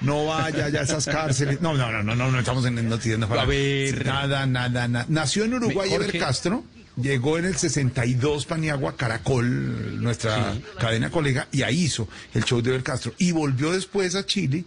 no vaya ya a esas cárceles. No, no, no, no, no, no estamos en noticias. no, A ver. Nada, nada, nada. Nació en Uruguay Me- Ever Jorge. Castro, llegó en el 62 Paniagua Caracol, nuestra cadena colega, y ahí hizo el show de Ever Castro. Y volvió después a Chile.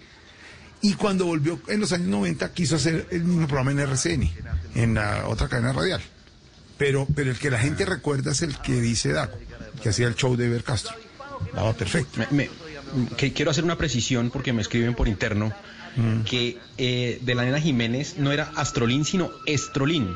Y cuando volvió en los años 90 quiso hacer el mismo programa en RCN, en la otra cadena radial. Pero, pero el que la gente recuerda es el que dice Dago, que hacía el show de Ever Castro. Daba perfecto. Me- me- que quiero hacer una precisión porque me escriben por interno Mm. que eh, de la nena Jiménez no era Astrolín, sino Estrolín.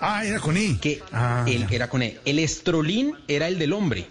Ah, era con I. Que Ah, él ya. era con E. El Estrolín era el del hombre.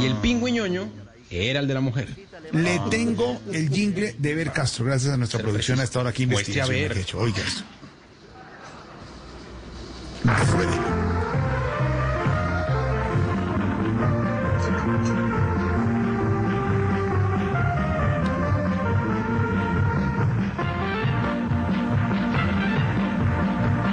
Y el pingüiñoño era el de la mujer. Le tengo el jingle de Ever Castro, gracias a nuestra producción a esta hora aquí investigación. ver. Oiga esto.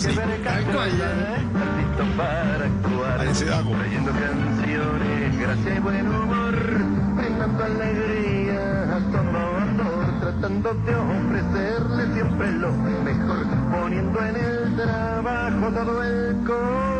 Castro está listo para actuar. Parece Dago. Trayendo canciones, gracia y buen humor, brindando alegría a todo tratando de ofrecerle siempre lo mejor, poniendo en el trabajo todo el corazón.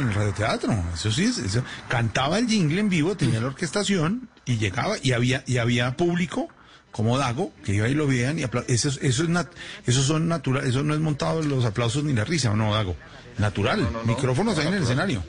En el radioteatro. Eso sí, eso, cantaba el jingle en vivo, tenía la orquestación y llegaba y había y había público como Dago que iba y lo veían y apla- eso, es- eso es nat- eso son natural, eso no es montado los aplausos ni la risa, no Dago, natural, micrófonos ahí en el escenario.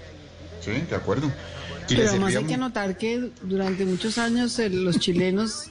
Sí, de acuerdo. Y Pero además hay que mu- notar que durante muchos años eh, los chilenos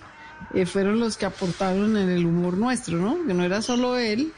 eh, fueron los que aportaron en el humor nuestro, ¿no? Que no era solo él,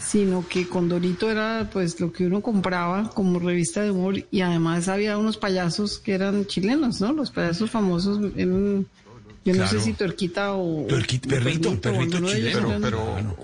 sino que Condorito era pues lo que uno compraba como revista de humor y además había unos payasos que eran chilenos, ¿no? Los payasos famosos eran, yo no sé si Tuerquita o... Tuerquita, perrito, perrito ellos Pero, pero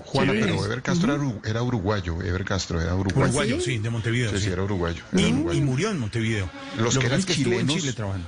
Juana, Sí. pero Ever Castro era, uru- era uruguayo, Ever Castro era uruguayo. Uruguayo, sí, de Montevideo. Sí, sí, era uruguayo. Y, era uruguayo. y murió en Montevideo. Los Lo que eran en chilenos, Chile trabajando.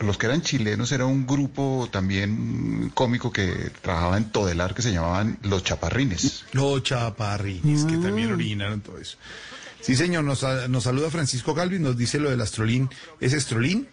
Los que eran chilenos era un grupo también cómico que trabajaba en Todelar que se llamaban Los Chaparrines. Los chaparrines, que también originaron todo eso. Sí, señor, nos, sa- nos saluda Francisco Galvin, nos dice lo del astrolín. ¿Es estrolín?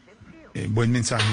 Eh, buen mensaje,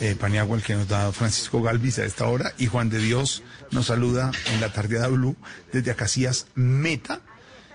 eh, Paniagua, el que nos da Francisco Galvis a esta hora. Y Juan de Dios nos saluda en la tardeada Blue desde Acacías Meta.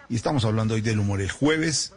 Y estamos hablando hoy del humor. El jueves.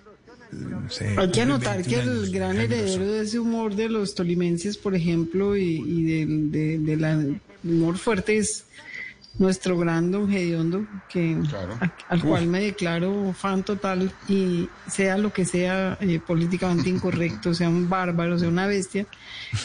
Hay que anotar que 21 el gran heredero de ese humor de los tolimenses, por ejemplo, y, y del de, de la humor fuerte es nuestro gran don Gediondo, que, a- al cual me declaro fan total y sea lo que sea eh, políticamente incorrecto, sea un bárbaro, sea una bestia,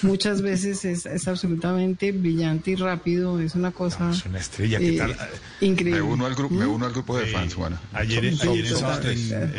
muchas veces es, es absolutamente brillante y rápido, es una cosa Es una estrella, ¿qué eh, tal? increíble. Me uno al grupo, me uno al grupo de fans, Juana. Ayer, en-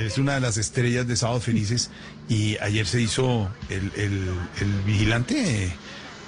es una de las estrellas de Sábado Felices y ayer se hizo el, el, el vigilante eh,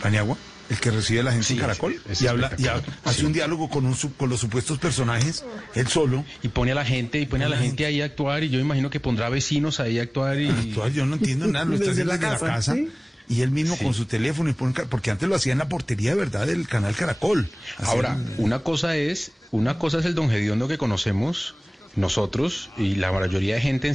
Paniagua, el que recibe a la gente en Caracol es y habla y hace un diálogo con, un, su- con los supuestos personajes, él solo. Y pone a la gente, y pone a la gente ahí a actuar, y yo imagino que pondrá vecinos ahí a actuar y... Actuar, yo no entiendo nada, lo está haciendo la desde la casa, casa. ¿sí? Y él mismo con su teléfono, y pone, porque antes lo hacía en la portería de verdad del canal Caracol. Ahora, una cosa es, una cosa es el don Gediondo que conocemos nosotros y la mayoría de gente en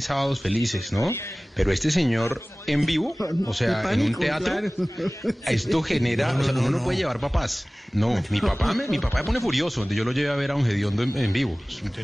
sábados felices, ¿no? Pero este señor en vivo, o sea, en un teatro, claro. esto genera, o sea, uno no puede llevar papás. No, mi papá me, mi papá me pone furioso, donde yo lo llevé a ver a un Gediondo en, en vivo,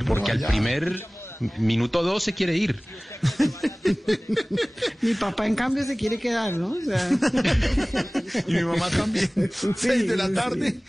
porque al primer minuto dos se quiere ir. Mi papá, en cambio, se quiere quedar, ¿no? O sea... Y mi mamá también. Seis de la sí, tarde.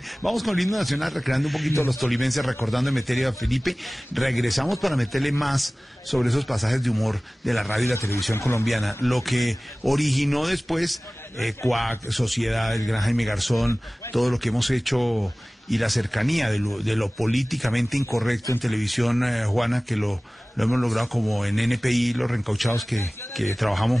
Vamos con el himno nacional, recreando un poquito a los tolimenses, recordando Emeterio a Felipe. Regresamos para meterle más sobre esos pasajes de humor de la radio y la televisión colombiana. Lo que originó después eh, Cuac, Sociedad, el gran Jaime Garzón, todo lo que hemos hecho y la cercanía de lo, de lo políticamente incorrecto en televisión, eh, Juana, que lo, lo hemos logrado como en NPI, los reencauchados que, que trabajamos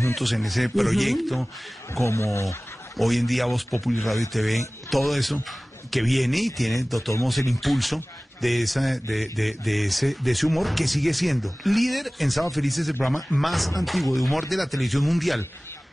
juntos en ese proyecto, como hoy en día Voz Populi Radio y TV, todo eso que viene y tiene de todos modos el impulso de esa de, de, de ese de ese humor que sigue siendo líder en Sábado Felices el programa más antiguo de humor de la televisión mundial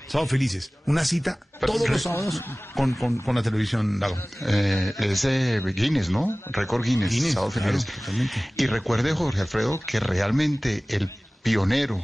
Sábado Felices una cita todos los sábados con, con, con la televisión Dago Eh, es eh, Guinness, ¿no? Récord Guinness. Guinness, Sábado claro, Felices. Y recuerde, Jorge Alfredo, que realmente el pionero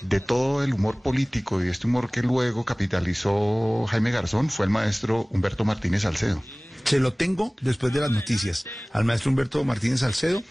de todo el humor político y este humor que luego capitalizó Jaime Garzón fue el maestro Humberto Martínez Salcedo. Se lo tengo después de las noticias al maestro Humberto Martínez Salcedo,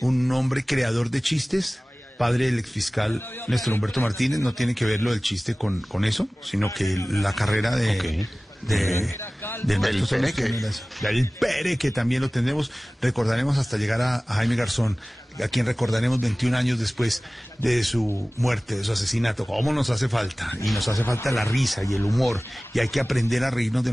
un hombre creador de chistes, padre del exfiscal Néstor Humberto Martínez. No tiene que ver lo del chiste con, con eso, sino que la carrera de, de- del maestro era esa. Del Pere, que también lo tendremos. Recordaremos hasta llegar a, a Jaime Garzón, a quien recordaremos 21 años después de su muerte, de su asesinato. ¿Cómo nos hace falta? Y nos hace falta la risa y el humor. Y hay que aprender a reírnos de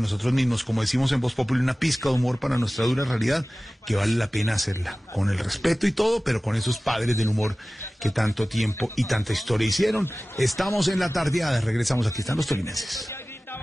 nosotros mismos. Como decimos en Voz Popular, una pizca de humor para nuestra dura realidad, que vale la pena hacerla. Con el respeto y todo, pero con esos padres del humor que tanto tiempo y tanta historia hicieron. Estamos en la tardeada. Regresamos. Aquí están los tolimenses.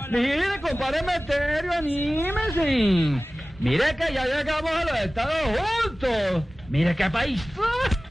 Mire, compadre Meterio, anímese. Mire que ya llegamos a los Estados juntos. Mire qué país.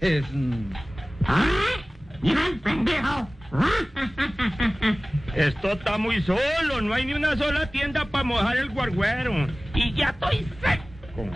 Es... ¿Ah? Mira el pendejo. Esto está muy solo, no hay ni una sola tienda para mojar el guarguero. Y ya estoy seco.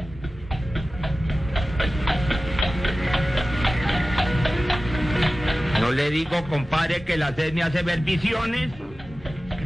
No le digo, compadre, que la sed me hace ver visiones.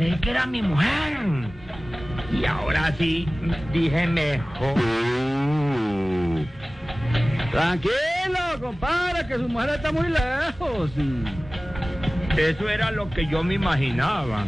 Creí que era mi mujer. Y ahora sí, dije mejor. Tranquilo, compadre, que su mujer está muy lejos. Eso era lo que yo me imaginaba.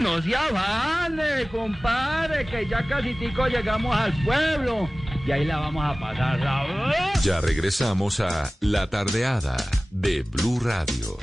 No se afane, compadre, que ya casi tico llegamos al pueblo. Y ahí la vamos a pasar sabroso. Ya regresamos a La Tardeada de Blue Radio.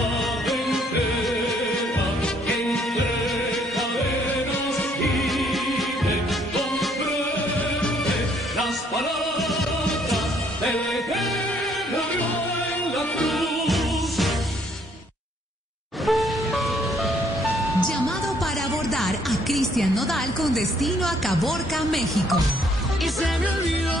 México. Y se me olvidó,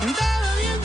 bien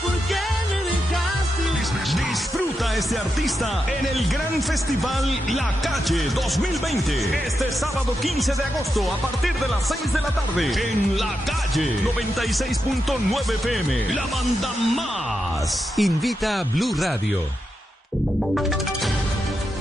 porque me dejaste. Disfruta a este artista en el gran festival La Calle 2020. Este sábado 15 de agosto a partir de las 6 de la tarde en La Calle 96.9 FM. La banda más. Invita a Blue Radio.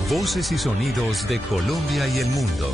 Voces y sonidos de Colombia y el mundo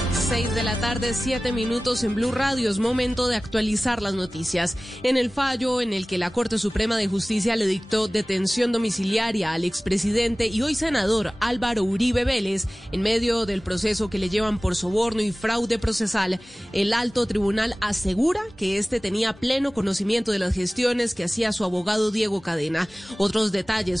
6 de la tarde, 7 minutos en Blue Radio. Es momento de actualizar las noticias. En el fallo en el que la Corte Suprema de Justicia le dictó detención domiciliaria al expresidente y hoy senador Álvaro Uribe Vélez, en medio del proceso que le llevan por soborno y fraude procesal, el alto tribunal asegura que este tenía pleno conocimiento de las gestiones que hacía su abogado Diego Cadena. Otros detalles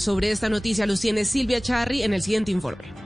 sobre esta noticia los tiene Silvia Charri en el siguiente informe.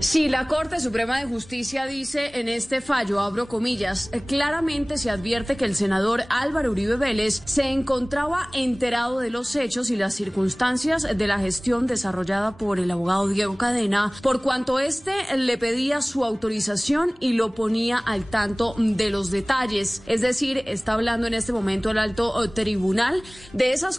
Sí, la Corte Suprema de Justicia dice en este fallo, abro comillas, claramente se advierte que el senador Álvaro Uribe Vélez se encontraba enterado de los hechos y las circunstancias de la gestión desarrollada por el abogado Diego Cadena, por cuanto éste le pedía su autorización y lo ponía al tanto de los detalles. Es decir, está hablando en este momento el alto eh, tribunal de esas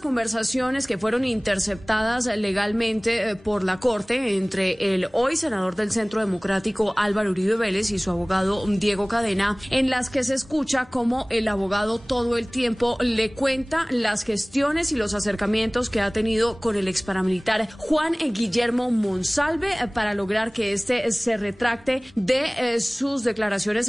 conversaciones que fueron interceptadas legalmente eh, por la Corte entre el hoy senador del Centro Democrático Álvaro Uribe Vélez y su abogado Diego Cadena, en las que se escucha cómo el abogado todo el tiempo le cuenta las gestiones y los acercamientos que ha tenido con el ex paramilitar Juan Guillermo Monsalve eh, para lograr que este se retracte de eh, sus declaraciones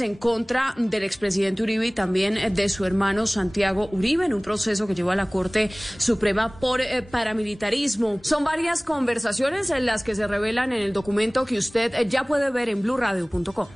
en contra del expresidente Uribe y también eh, de su hermano Santiago Uribe en un proceso que llevó a la Corte Suprema por paramilitarismo. Son varias conversaciones en las que se revelan en el documento que usted eh, ya puede ver en blurradio.com.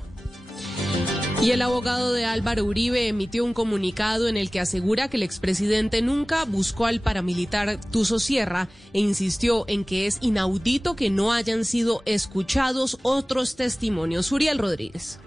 Y el abogado de Álvaro Uribe emitió un comunicado en el que asegura que el expresidente nunca buscó al paramilitar Tuso Sierra e insistió en que es inaudito que no hayan sido escuchados otros testimonios. Uriel Rodríguez.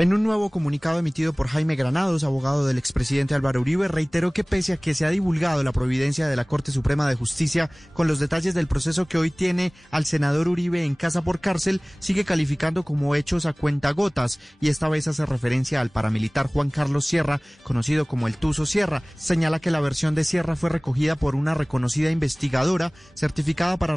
En un nuevo comunicado emitido por Jaime Granados, abogado del expresidente Álvaro Uribe, reiteró que pese a que se ha divulgado la providencia de la Corte Suprema de Justicia con los detalles del proceso que hoy tiene al senador Uribe en casa por cárcel, sigue calificando como hechos a cuentagotas y esta vez hace referencia al paramilitar Juan Carlos Sierra, conocido como el Tuso Sierra. Señala que la versión de Sierra fue recogida por una reconocida investigadora certificada para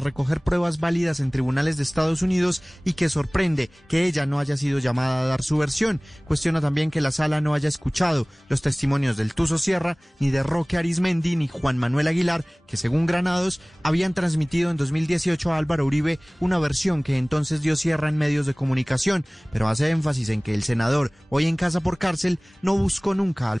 recoger pruebas válidas en tribunales de Estados Unidos y que sorprende que ella no haya sido llamada a dar su versión. Cuestiona también que la sala no haya escuchado los testimonios del Tuso Sierra, ni de Roque Arismendi, ni Juan Manuel Aguilar, que según Granados habían transmitido en 2018 a Álvaro Uribe una versión que entonces dio Sierra en medios de comunicación, pero hace énfasis en que el senador, hoy en casa por cárcel, no buscó nunca al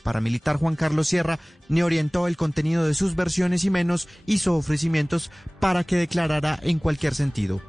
paramilitar Juan Carlos Sierra, ni orientó el contenido de sus versiones y menos hizo ofrecimientos para que declarara en cualquier sentido.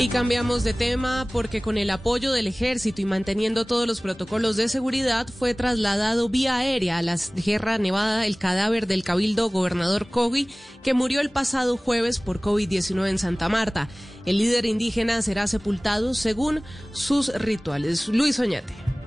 Y cambiamos de tema porque con el apoyo del ejército y manteniendo todos los protocolos de seguridad fue trasladado vía aérea a la Sierra Nevada el cadáver del cabildo gobernador Cogi que murió el pasado jueves por COVID-19 en Santa Marta. El líder indígena será sepultado según sus rituales. Luis Oñate.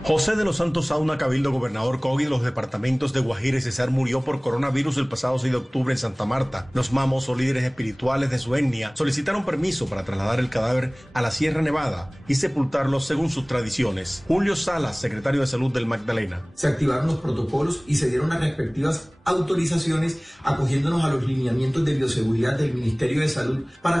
José de los Santos Sauna, cabildo gobernador COVID de los departamentos de Guajira y Cesar, murió por coronavirus el pasado 6 de octubre en Santa Marta. Los mamos o líderes espirituales de su etnia solicitaron permiso para trasladar el cadáver a la Sierra Nevada y sepultarlo según sus tradiciones. Julio Salas, secretario de Salud del Magdalena. Se activaron los protocolos y se dieron las respectivas autorizaciones acogiéndonos a los lineamientos de bioseguridad del Ministerio de Salud para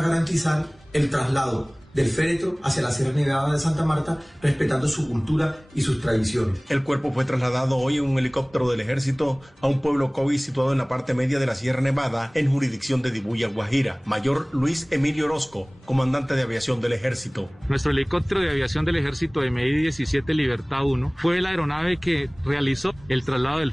garantizar el traslado del féretro hacia la Sierra Nevada de Santa Marta, respetando su cultura y sus tradiciones. El cuerpo fue trasladado hoy en un helicóptero del ejército a un pueblo COVID situado en la parte media de la Sierra Nevada, en jurisdicción de Dibuya, Guajira. Mayor Luis Emilio Orozco, comandante de aviación del ejército. Nuestro helicóptero de aviación del ejército de MI-17 Libertad 1 fue la aeronave que realizó el traslado del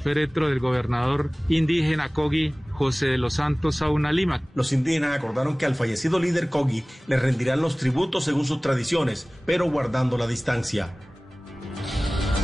féretro del gobernador indígena Kogi José de los Santos Sauna Lima. Los indígenas acordaron que al fallecido líder Kogi le rendirán los tributos según sus tradiciones, pero guardando la distancia.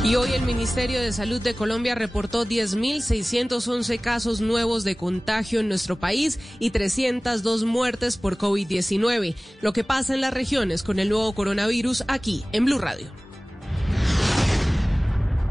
Y hoy el Ministerio de Salud de Colombia reportó 10.611 casos nuevos de contagio en nuestro país y 302 muertes por COVID-19. Lo que pasa en las regiones con el nuevo coronavirus aquí en Blue Radio.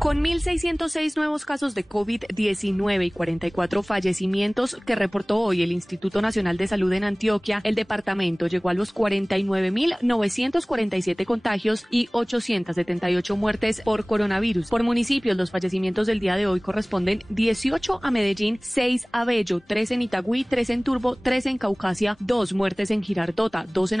Con 1.606 nuevos casos de COVID-19 y 44 fallecimientos que reportó hoy el Instituto Nacional de Salud en Antioquia, el departamento llegó a los 49.947 contagios y 878 muertes por coronavirus. Por municipios, los fallecimientos del día de hoy corresponden 18 a Medellín, 6 a Bello, 3 en Itagüí, 3 en Turbo, 3 en Caucasia, 2 muertes en Girardota, 2 en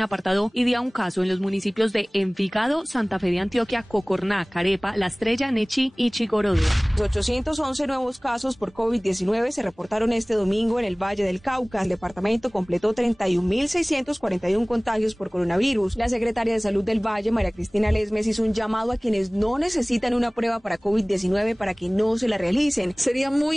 Apartado y día un caso en los municipios de Envigado, Santa Fe de Antioquia, Cocorná, Carepa, La Estrella, Nechi y Chigorodó. 811 nuevos casos por COVID-19 se reportaron este domingo en el Valle del Cauca. El departamento completó 31.641 contagios por coronavirus. La secretaria de Salud del Valle, María Cristina Lesmes, hizo un llamado a quienes no necesitan una prueba para COVID-19 para que no se la realicen. Sería muy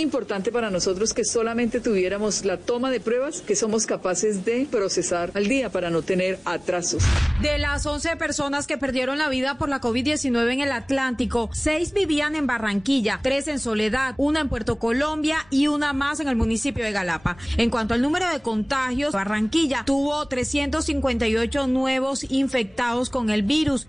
importante para nosotros que solamente tuviéramos la toma de pruebas que somos capaces de procesar al día para no tener atrasos. De las 11 personas que perdieron la vida por la COVID-19 en el Atlántico, 6 vivían en Barranquilla, tres en Soledad, una en Puerto Colombia y una más en el municipio de Galapa. En cuanto al número de contagios, Barranquilla tuvo 358 nuevos infectados con el virus,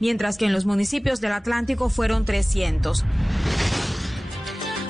mientras que en los municipios del Atlántico fueron 300.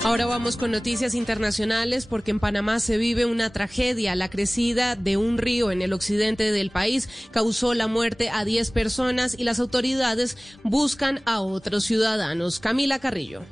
Ahora vamos con noticias internacionales porque en Panamá se vive una tragedia. La crecida de un río en el occidente del país causó la muerte a 10 personas y las autoridades buscan a otros ciudadanos. Camila Carrillo.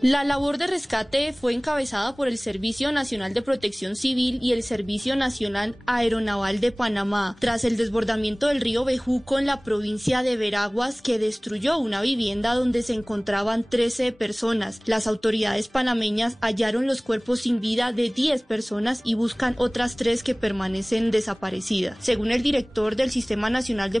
La labor de rescate fue encabezada por el Servicio Nacional de Protección Civil y el Servicio Nacional Aeronaval de Panamá, tras el desbordamiento del río Bejuco en la provincia de Veraguas que destruyó una vivienda donde se encontraban 13 personas. Las autoridades panameñas hallaron los cuerpos sin vida de 10 personas y buscan otras tres que permanecen desaparecidas. Según el director del Sistema Nacional de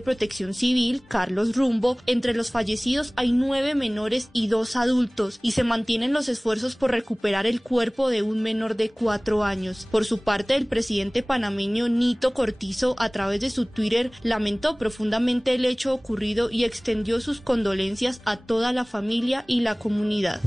Protección Civil, Carlos Rumbo, entre los fallecidos hay nueve menores y dos adultos y se mantienen los esfuerzos por recuperar el cuerpo de un menor de cuatro años. Por su parte, el presidente panameño Nito Cortizo, a través de su Twitter, lamentó profundamente el hecho ocurrido y extendió sus condolencias a toda la familia y la comunidad.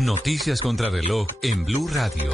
Noticias contra reloj en Blue Radio.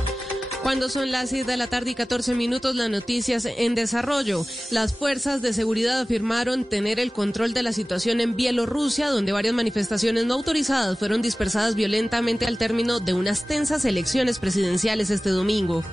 Cuando son las 6 de la tarde y 14 minutos, las noticias en desarrollo. Las fuerzas de seguridad afirmaron tener el control de la situación en Bielorrusia, donde varias manifestaciones no autorizadas fueron dispersadas violentamente al término de unas tensas elecciones presidenciales este domingo.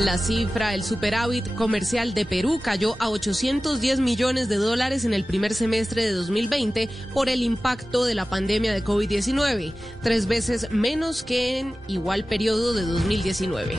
La cifra, el superávit comercial de Perú cayó a 810 millones de dólares en el primer semestre de 2020 por el impacto de la pandemia de COVID-19, tres veces menos que en igual periodo de 2019.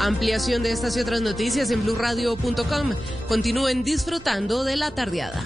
Ampliación de estas y otras noticias en blurradio.com. Continúen disfrutando de la tardeada.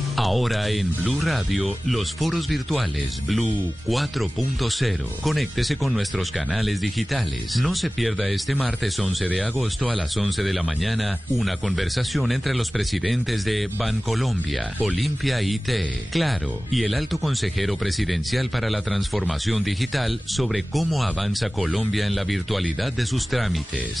Ahora en Blue Radio, los foros virtuales Blue 4.0. Conéctese con nuestros canales digitales. No se pierda este martes 11 de agosto a las 11 de la mañana una conversación entre los presidentes de Bancolombia, Olimpia IT, Claro y el alto consejero presidencial para la transformación digital sobre cómo avanza Colombia en la virtualidad de sus trámites.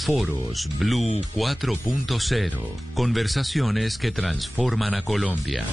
Foros Blue 4.0. Conversaciones que transforman a Colombia.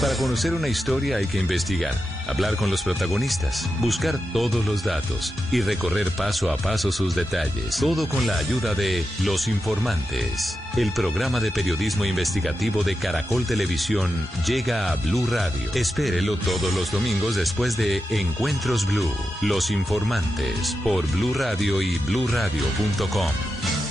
Para conocer una historia hay que investigar, hablar con los protagonistas, buscar todos los datos y recorrer paso a paso sus detalles. Todo con la ayuda de Los Informantes. El programa de periodismo investigativo de Caracol Televisión llega a Blue Radio. Espérelo todos los domingos después de Encuentros Blue. Los Informantes por Blue Radio y bluradio.com.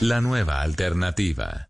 La nueva alternativa.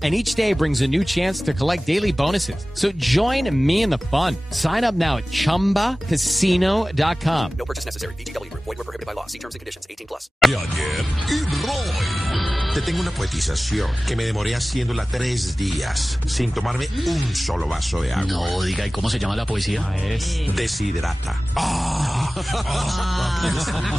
And each day brings a new chance to collect daily bonuses. So join me in the fun. Sign up now at chumbacasino.com. No purchase necessary. VGW Group. Void were prohibited by law. See terms and conditions. 18 plus. De ayer y Roy. Te tengo una poetización que me demoré haciéndola tres días sin tomarme un solo vaso de agua. No, diga, ¿y cómo se llama la poesía? Es deshidrata.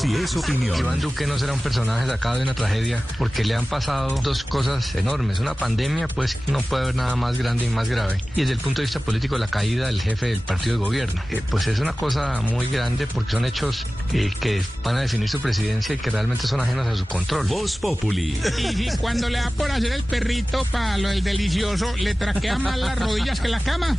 Si es opinión. Iván Duque no será un personaje sacado de una tragedia porque le han pasado dos cosas enormes. Una pandemia, pues no puede haber nada más grande y más grave. Y desde el punto de vista político, la caída del jefe del partido de gobierno. Eh, pues es una cosa muy grande porque son hechos eh, que van a definir su presidencia y que realmente son ajenos a su control. Voz Populi. Y si cuando le da por hacer el perrito para lo del delicioso, le traquea más las rodillas que la cama.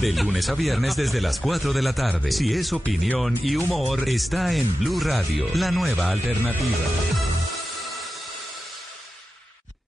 De lunes a viernes desde las 4 de la tarde. Si es opinión y humor, está en Blue Radio, la nueva alternativa.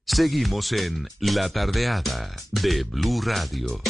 Seguimos en La Tardeada de Blue Radio.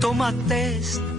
Tómate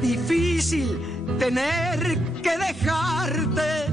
Difícil tener que dejarte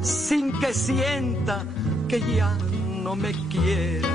sin que sienta que ya no me quieras.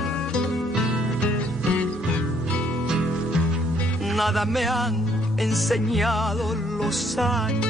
Nada me han enseñado los años.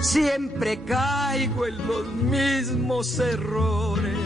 Siempre caigo en los mismos errores.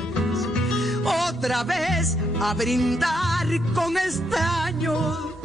Otra vez a brindar con extraños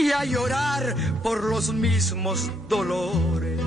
y a llorar por los mismos dolores.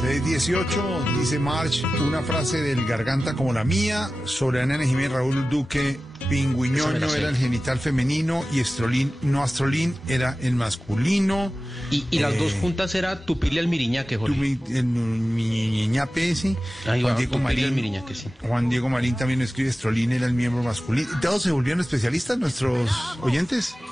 618, dice March, una frase del garganta como la mía sobre Ana Jiménez Raúl Duque. Pingüiñoño era el genital femenino y estrolín, no astrolín, era el masculino. Y, y las Eh, dos juntas era tupirle al miriñaque, Jorge. El mi ñape ese. Ahí va, Juan Diego Marín. sí. Juan Diego Marín también escribe, Estrolín era el miembro masculino. ¿Todos se volvieron especialistas nuestros oyentes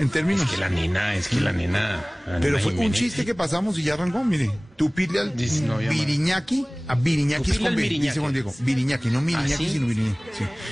en términos? Es que la nena, es que la nena. Pero fue un chiste que pasamos y ya arrancó, mire. Tupirle al no. Viriñaki, a Viriñaki es con B, dice Juan Diego. Viriñaki, no Miriñaki, ¿Ah, sí? sino Viriñaki.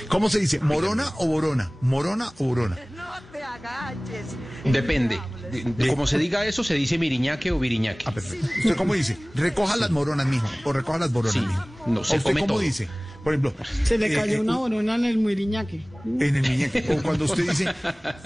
¿Cómo se dice? ¿Morona o Borona? ¿Morona o Borona? Depende. De- de como se diga eso, se dice miriñaque o viriñaque. Ah, perfecto. ¿Usted cómo dice? Recoja las moronas, mijo. O recoja las boronas, Sí. mijo. No, ¿O se usted come cómo todo. dice? Por ejemplo. Se le eh, cayó eh, una borona en el muiriñaque. En el muñeco. O cuando usted dice,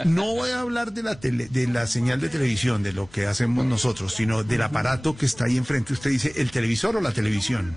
no voy a hablar de la tele, de la señal de televisión, de lo que hacemos nosotros, sino del aparato que está ahí enfrente. Usted dice, ¿el televisor o la televisión?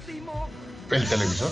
El televisor.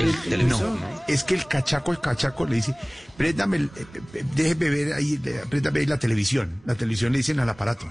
El televisor, no, ¿no? es que el cachaco, el cachaco le dice, préstame, el- eh, eh, déjeme ver ahí, eh, préstame ahí la televisión. La televisión le dicen al aparato.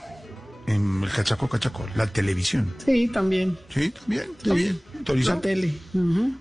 En el cachaco, cachaco, la televisión. Sí, también. Sí, también, bien. autorizado. La tele.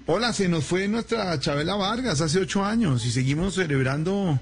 Hola, se nos fue nuestra Chabela Vargas hace ocho años y seguimos celebrando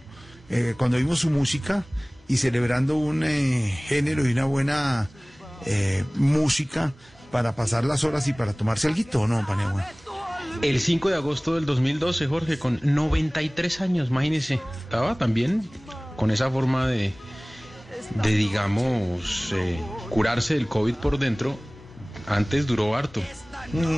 eh, cuando vimos su música y celebrando un eh, género y una buena eh, música para pasar las horas y para tomarse algo, ¿no, Paniagua? El 5 de agosto del 2012, Jorge, con 93 años, imagínese. Estaba también con esa forma de, de digamos, eh, curarse del COVID por dentro. Antes duró harto.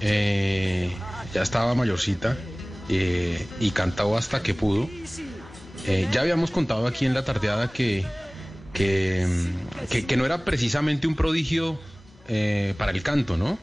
Eh, ya estaba mayorcita eh, y cantaba hasta que pudo. Ya habíamos contado aquí en la tardeada que, que, mm, que- que no era precisamente un prodigio para el canto, ¿no?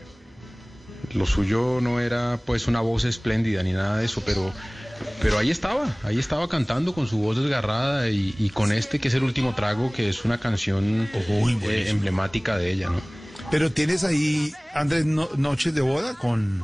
Lo suyo no era pues una voz espléndida ni nada de eso, pero, pero ahí estaba, ahí estaba cantando con su voz desgarrada y, y con este que es el último trago, que es una canción eh, emblemática de ella, ¿no? Pero tienes ahí, Andrés, no- noches de boda con,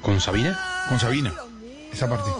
¿Con Sabina? con Sabina. Esa parte.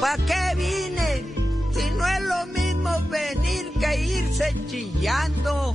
¿Pa' qué vine? Si no es lo mismo venir que irse chillando.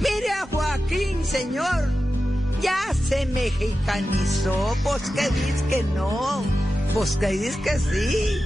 Mire a Joaquín, señor, ya se mexicanizó. Pues que dices que no, pues que dices que sí.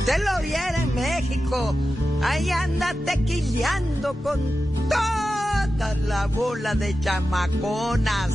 Usted lo viera en México, ahí anda tequileando con toda la bola de chamaconas.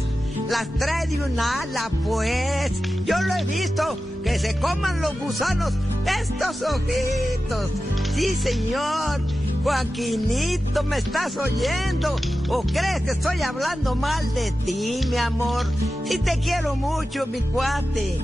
Las trae de un ala, pues. Yo lo he visto, que se coman los gusanos estos ojitos. Sí, señor. Joaquinito, ¿me estás oyendo? ¿O crees que estoy hablando mal de ti, mi amor? Sí te quiero mucho, mi cuate.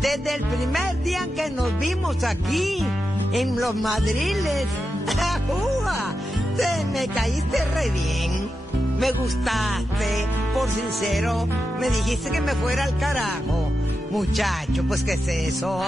Desde el primer día que nos vimos aquí, en los madriles, te me caíste re bien. Me gustaste, por sincero, me dijiste que me fuera al carajo. Muchacho, pues ¿qué es eso?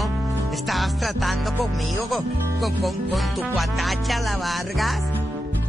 ¿Estabas tratando conmigo, con, tu cuatacha, la Vargas?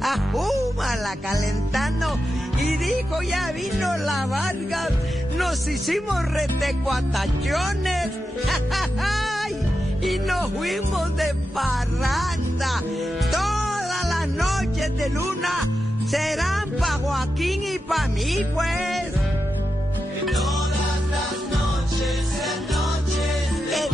¡Ajúmala, calentando! Y dijo, ya vino la Vargas, nos hicimos retecuatachones. y nos fuimos de parranda. Todas las noches de luna serán pa' Joaquín y pa' mí, pues.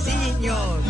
Señor.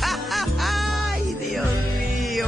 ¡Ay, Dios mío!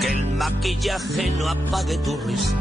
Que el maquillaje no apague tu risa.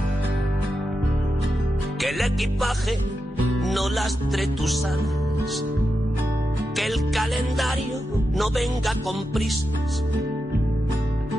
Que el equipaje no lastre tus alas. Que el calendario no venga con prisas.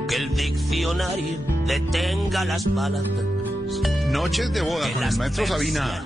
Que el diccionario detenga las palabras. Noches de boda con el maestro Sabina.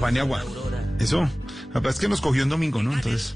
Paniagua. Eso. La verdad es que nos cogió en domingo, ¿no? Entonces.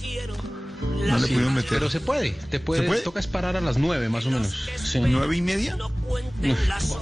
No le pudimos meter. Pero se puede, te puedes, ¿Se puede? toca esperar a las nueve más o menos. Sí. ¿Nueve y media?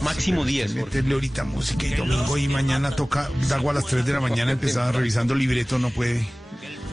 Máximo diez. Meterle ahorita música y domingo y mañana toca Dago a las 3 de la mañana empezaba revisando libreto, no puede.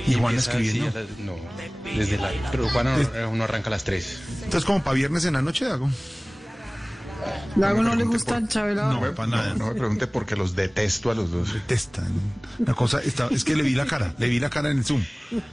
Y Juan escribiendo. sí, no, desde la, pero Juan no, uno arranca a las tres. Entonces, como para viernes en la noche, Dago. Lago no le gusta el Chabela. No, para nada. No me pregunte porque los detesto a los dos. Detestan. La cosa está, es que le vi la cara, le vi la cara en el Zoom.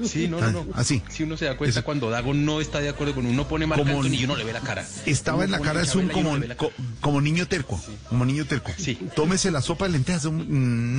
Sí, no, no, no. Así. Si uno se da cuenta cuando Dago no está de acuerdo con uno, pone Marc Como- y uno le ve la cara. Estaba Uno en la cara de Zoom como, co- como niño terco. Como niño terco. Tómese la sopa de lentejas. No.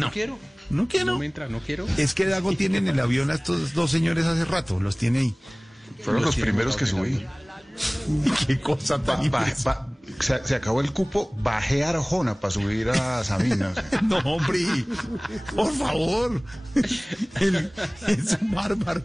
No quiero. No quiero. No me entra, no quiero. Es que Dago tiene en el avión a estos dos señores hace rato. Los tiene ahí. Fueron los primeros que subí. Qué cosa tan Ba- ba- ba- se, se acabó el cupo, bajé a Arjona para subir a Sabina. o sea. No, hombre, por favor. El- es un bárbaro.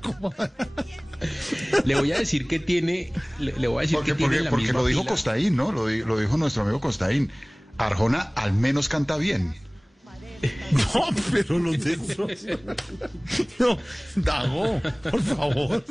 Le voy a decir que tiene, le, le voy a decir Porque, que tiene porque, la porque misma lo dijo pila. Costaín, ¿no? Lo dijo nuestro amigo Costaín. Arjona al menos canta bien. No, pero los de No, Dago, por favor.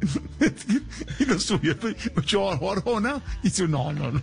Y lo subió, yo bajo Arjona y dice, no, no, no.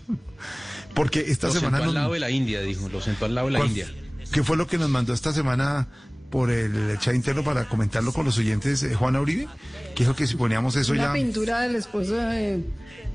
Porque esta Lo semana sentó al nos- lado de la India, dijo. Lo sentó al lado de la ¿Cuál- India. ¿Qué fue lo que nos mandó esta semana por el chat interno para comentarlo con los oyentes eh, Juana Uribe? Que dijo que si poníamos eso Una ya... pintura del esposo de,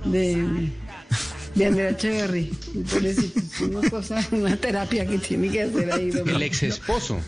de, de Andrea Echeverry. Pobrecito, es una cosa, una terapia que tiene que hacer ahí. don- El ex esposo.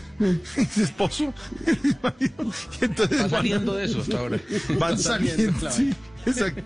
¿Ex esposo? Y entonces Está van- saliendo de eso hasta ahora. Van saliendo, claro. sí, exacto.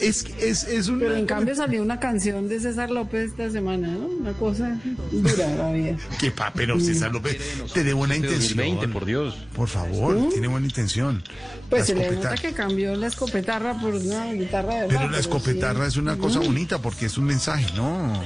Es, es, es una... Pero en cambio salió una canción de César López esta semana, ¿no? Una cosa dura vida. Que pa, pero César López tiene buena Este intención. 2020, por Dios. Por favor, tiene buena intención. Pues La se le nota que cambió la escopetarra por una guitarra de verdad. Pero la escopetarra sí. es una cosa bonita porque es un mensaje, ¿no?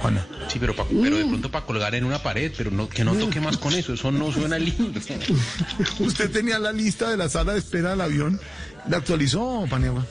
Juana. Sí, pero, pa- pero de pronto para colgar en una pared, pero no, que no toque más con eso, eso no suena lindo. Usted tenía la lista de la sala de espera del avión. ¿La actualizó, Paniagua?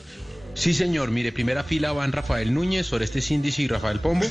Sí, señor, mire, primera fila van Rafael Núñez, Oreste Síndice y Rafael Pombo.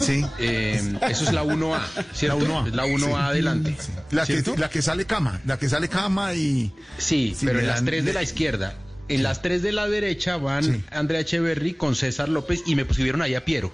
Sí. Eh, eso es la 1A, ¿cierto? La 1A. Es la 1A Sí. adelante. La que, ¿cierto? la que sale cama, la que sale cama y... Sí, Sí, pero en las tres de la izquierda. En las tres de la derecha van Sí. Andrea Echeverry con César López y me pusieron ahí a Piero.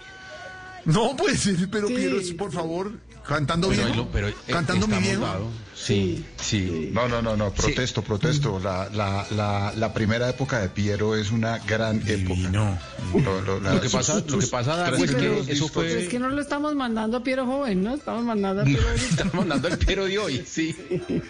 No, pues, pero Sí. Piero, por favor, cantando bien. pero, eh, cantando mi viejo. dado. Sí, sí. No, no, no, no, protesto, protesto. La, la, la, la primera época de Piero es una gran época. Divino. Lo, lo- la- Lo que pasa, lo que pasa es que primeros eso discos. fue... Pero es que no lo estamos mandando a Piero joven, ¿no? Estamos mandando a No, Piero ahorita. estamos mandando el Piero de hoy, sí.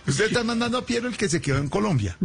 Usted está mandando a Piero el que se quedó en Colombia.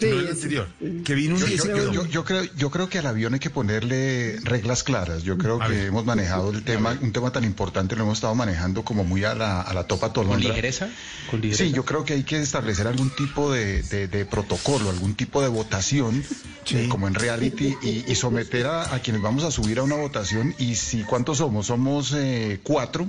Sí, no el anterior. Que vino un Yo, yo- quedó. yo- yo creo, yo creo que al avión hay que ponerle reglas claras. Yo creo A que ver. hemos manejado el tema, un tema tan importante, lo hemos estado manejando como muy a la, a la topa ¿Con tolondra. ligereza? ¿Con ligereza? Sí, yo creo que hay que establecer algún tipo de, de- de protocolo, algún tipo de votación, Sí. eh, como en reality, y, y someter a, a quienes vamos a subir a una votación. Y si, ¿cuántos somos? Somos eh, cuatro,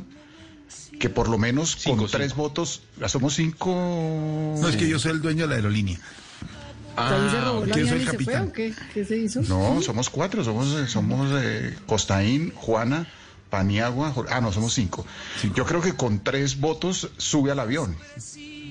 que por lo menos Cinco, con tres cinco. votos, ya somos cinco. No, es que yo soy el dueño de la aerolínea. ¿Ahí se robó el ¿quién avión soy y se fue o qué? ¿Qué se hizo? No, somos cuatro, somos, somos eh, Costaín, Juana, Paniagua, Jor- ah, no, somos cinco. Yo creo que con tres votos sube al avión.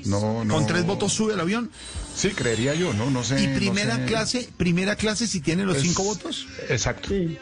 No, no. Con tres votos sube al avión. Sí, creería yo, ¿no? No sé. Y no primera sé. clase, primera clase si tiene los Es- cinco votos. Exacto. Sí.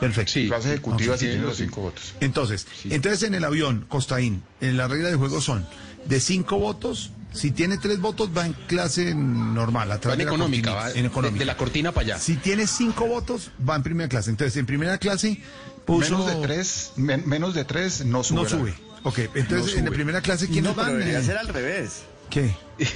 Perfecto. Sí. Clase ejecutiva si tiene los cinco votos. Entonces, entonces en el avión, Costaín, en la regla de juego son de cinco votos, si tiene tres votos va en clase normal, atrás Va en de la económica, cortina, va en de, económica. de la cortina para allá. Si tiene cinco votos, va en primera clase. Entonces, en primera clase puso... Menos de tres, men- menos de tres no sube. No sube. Ok, entonces No en la sube. primera clase, ¿quiénes No, pero van? debería Eh, ser al revés. ¿Qué?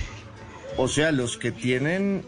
O sea, los que tienen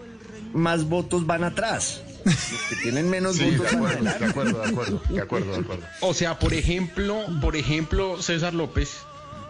más votos van atrás. Los que tienen menos Sí, de votos van acuerdo, de adelante. acuerdo, de acuerdo, de acuerdo, de acuerdo. O sea, por ejemplo, por ejemplo, César López,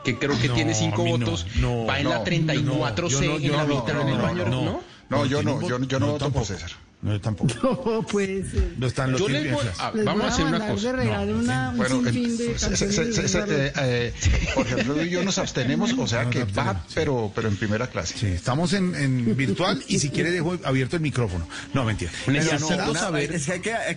que creo que No, tiene cinco mí no, votos, no, va en no, la 34C no, yo no, en la mitad no, en el no, baño, no. ¿no? No, yo no, yo, yo no, voto por. César. No, yo tampoco. No puede ser. No están los Yo les tiempos voy, inflados. a- Les vamos voy a hacer una cosa. de regalo una, un Bueno, se- se- se- eh, ejemplo, yo nos abstenemos, o sea Nos que va, sí. pero, pero en primera clase. Sí, estamos en, en virtual y si quiere dejo abierto el micrófono. No, mentira. No, una- saber. es que hay, que hay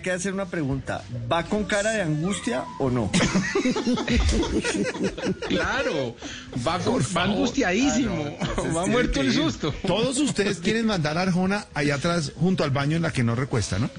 que hacer una pregunta. ¿Va con cara de angustia o no? Claro, va, con- va angustiadísimo, va muerto el susto. Todos ustedes quieren mandar a Arjona allá atrás junto al baño en la que no recuesta, ¿no?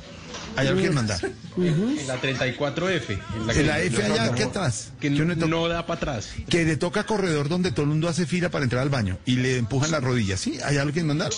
Allá lo quieren mandar. En la 34F. En la F allá, ¿qué atrás? Que no da para atrás. Que le toca corredor donde todo el mundo hace fila para entrar al baño y le empujan las rodillas, ¿sí? ¿Allá lo quieren mandar?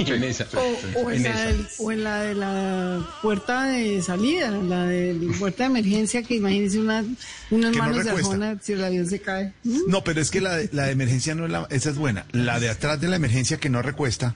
En esa. O, o en En la esa. del- o en la de la puerta de salida, la de la puerta de emergencia, que imagínense una, unas Que no manos de. Arjona si el avión se cae. ¿Mm? No, pero es que la de, la de emergencia no es la, esa es buena. La de atrás de la emergencia que no recuesta,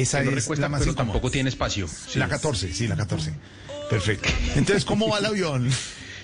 esa Que no es la más pero incómoda. tampoco tiene espacio. Sí. La 14, sí, la 14. Perfecto. Entonces, ¿cómo va el avión?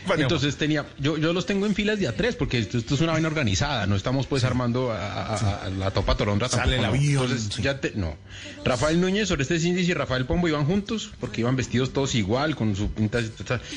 Bueno, Entonces tenía, yo, yo los tengo en filas de a tres porque esto, esto es una vaina organizada, no estamos pues armando a, a- a la topa torondra Sale tampoco, el no. avión, Entonces sí. ya te, no. Rafael Núñez, Oreste Síndice y Rafael Pombo iban juntos porque iban vestidos todos igual con su pinta.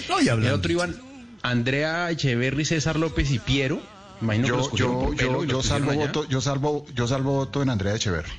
No, y el otro iban Andrea Echeverry, César López y Piero. Imagino que Yo, los cogieron yo, yo, yo salvo voto, yo salvo, yo salvo voto en Andrea Echeverry.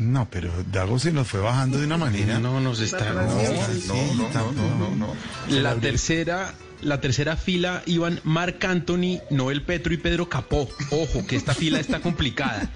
No, pero Dago se nos fue bajando de una manera. No, nos está. No, no. no, no, no, no, no, no. La tercera, la tercera fila iban Marc Anthony, Noel Petro y Pedro Capó. Ojo, que esta fila está complicada.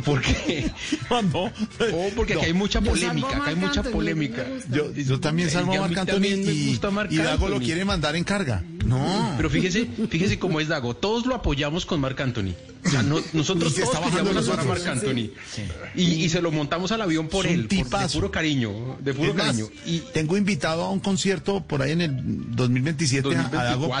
Porque, no, oh, porque aquí hay mucha polémica, acá hay mucha Anthony, polémica. Yo, yo también salvo a Marc Anthony y, Dago lo quiere mandar en carga. No. Pero fíjese, fíjese cómo es Dago. Todos lo apoyamos con Marc Anthony. O sea, no- nosotros Y todos está bajando queríamos a. Marc Anthony. Sí. Y, y se lo montamos al avión por Es un él, por- de tipazo. puro cariño, de puro más, cariño. Y tengo invitado a un concierto por ahí en el 2027 a- a Dago pa-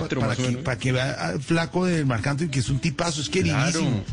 2024 para, o que, para que vea al flaco del Marcanto y que es un tipazo, es queridísimo. Claro,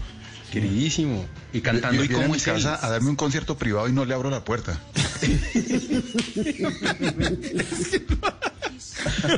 queridísimo. Y cantando, Yo ¿y viene a cómo él? casa a darme un concierto privado y no le abro la puerta.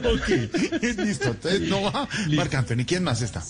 ok, listo. Entonces no va Marc Anthony. ¿Quién más está?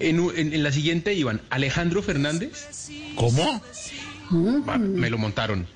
En, u- en- en la siguiente iban Alejandro Fernández. ¿Cómo? Va, me lo montaron.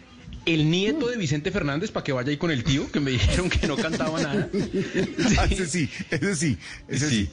El nieto de Vicente Fernández, para que vaya ahí con el tío, que me dijeron que no cantaba nada. Ah, ese sí, ese sí, ese sí.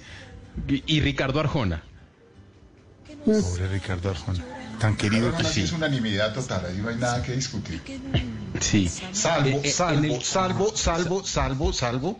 Y, y Ricardo Arjona. Pobre Ricardo Arjona. Tan querido que Sí. sí. Es unanimidad total, ahí no hay nada que discutir. Sí. Salvo, Eh, eh, salvo, salvo, salvo, salvo, salvo,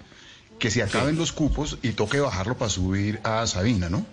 que se acaben los cupos y toque bajarlo para subir a Sabina, ¿no?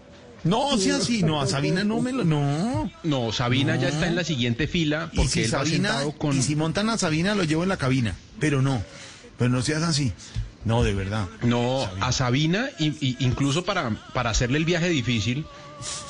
No, sea así, no, a Sabina no me lo. No. No, Sabina ya está en la siguiente fila Y porque si, él va Sabina, sentado con. y si montan a Sabina, lo llevo en la cabina. Pero no. Pero no seas así. No, de verdad. No, a Sabina, y- y incluso para, para hacerle el viaje difícil,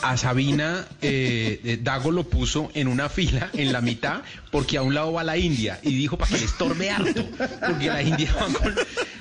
a Sabina eh, eh, Dago lo puso en una fila en la mitad porque a un lado va la India y dijo para que le estorbe harto, porque la India va, con-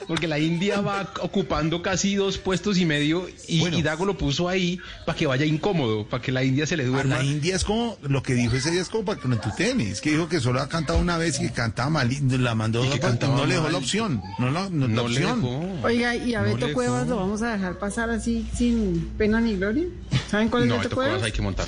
porque la India va ocupando casi dos puestos y medio y, y Dago lo puso ahí para que vaya incómodo, para que la India se le A duerma. la India es como, lo que dijo ese día es como para que no. Es que dijo que solo ha cantado una vez y que cantaba mal, y la mandó, Y que cantaba no le dejó mal. la opción. No, la- no, la No le opción. dejó. Oiga, ¿y a No Beto Cuevas lo vamos a dejar pasar así sin pena ni gloria? ¿Saben cuál es No, Beto Beto Cuevas? Cuevas hay que montar.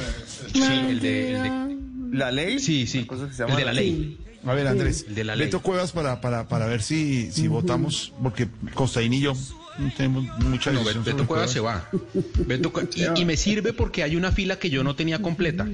Sí, el de, el de- ¿La ley? sí, sí, cosa que se el de la la ley. A ver, Andrés, El de la ley. Beto Cuevas para, para, para ver si, si votamos, porque Costaín y yo no tenemos mucha No, Beto sobre Cuevas se va. Beto y, y me sirve porque hay una fila que yo no tenía completa.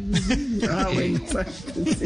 Ah, bueno.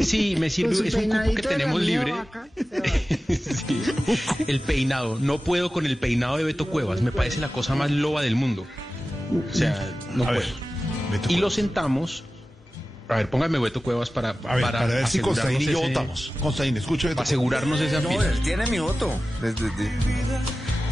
Sí, me sirve, es un cupo que tenemos libre. vaca. Sí. El peinado, no puedo con el peinado de Beto Cuevas, me parece la cosa más loba del mundo. O sea, no A puedo. Beto Y lo sentamos. A ver, póngame Beto Cuevas para, A ver, para, ver si Costaín y yo ese- votamos. Costaín, escucho Beto Para asegurarnos esa No, él tiene mi voto. Desde, desde-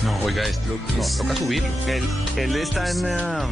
No, Oiga, esto, no, toca subirlo. él, él está en ah,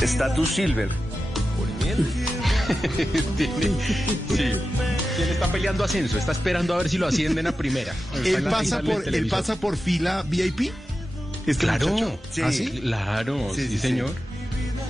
Status Silver. Tiene- sí. Él está peleando ascenso, está esperando a ver si lo ascienden a primera. ¿Él en la pasa, por, ¿Él televisor. pasa por fila VIP? ¿Este Claro? Sí. ¿Ah, sí? claro, sí, Sí, sí, señor.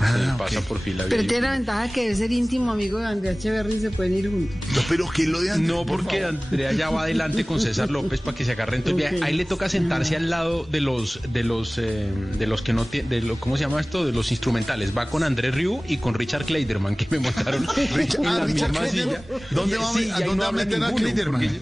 Ah, por fila. Pero VIP. tiene la ventaja que debe ser íntimo amigo de Andrea Echeverry y se pueden ir juntos. No, pero ¿qué es lo de Andrés? No, por porque favor? Andrea ya va adelante con César López para que se agarren. Entonces, ahí le toca sentarse al lado de los, de los, eh, de los que no tienen, de lo, ¿cómo se llama esto? De los instrumentales. Va con Andrés Riu y con Richard Kleiderman que me montaron Richard- en ah, la Richard misma Kleiderman. silla. ¿Dónde va a- Sí, a dónde no va a habla meter a ninguno, Kleiderman? porque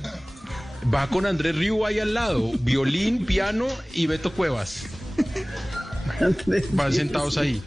Va con Andrés Riu ahí al lado, violín, piano y Beto Cuevas. Van sentados ahí.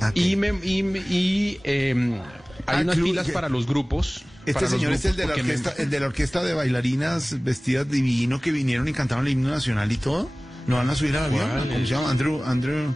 Ah, Y, me, y, y, em, hay Ah, unas club, filas que- para los grupos. Este señor es el de, la me- orquesta, el de la orquesta de bailarinas vestidas divino que vinieron y cantaron el himno nacional y todo. ¿No van a subir al avión? ¿Cuál ¿Cómo es? se llama? Andrew, Andrew.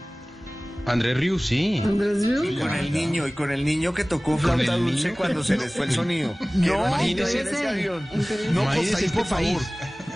Andrés Riu, sí. Andrés Riu. Y con el niño, y con el niño que tocó flauta dulce niño. cuando se les fue el sonido. No, imagínese. en ese avión. No, Imagínese Costaín, este por favor.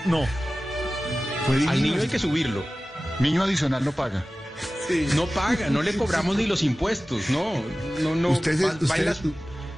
No. Fue. Al niño hay que subirlo. Niño adicional no paga. No paga, no le cobramos ni los impuestos, no, no, no. Ustedes, ustedes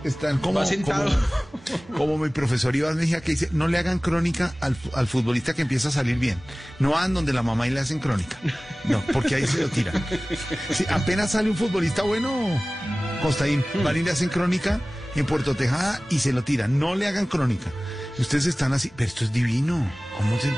están como, como, como mi profesor Iván Mejía que dice, no le hagan crónica al, al futbolista que empieza a salir bien. No van donde la mamá y le hacen crónica. No, porque ahí se lo tiran. Si apenas sale un futbolista bueno, Costaín, Hmm. van y le hacen crónica en Puerto Tejada y se lo tiran. No le hagan crónica. Ustedes están así, pero esto es divino. ¿Cómo se...?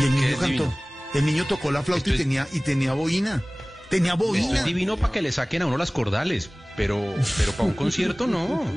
Y el ¿Qué niño cantó. divino? El niño tocó la flauta Esto y tenía, y tenía boina. Tenía Esto boina. es divino para que le saquen a uno las cordales, pero, pero para un concierto no.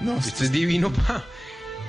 No, Esto es divino para.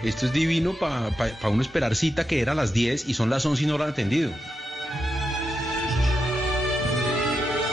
Esto es divino para uno esperar cita que era a las 10 y son las 11 y no lo han atendido.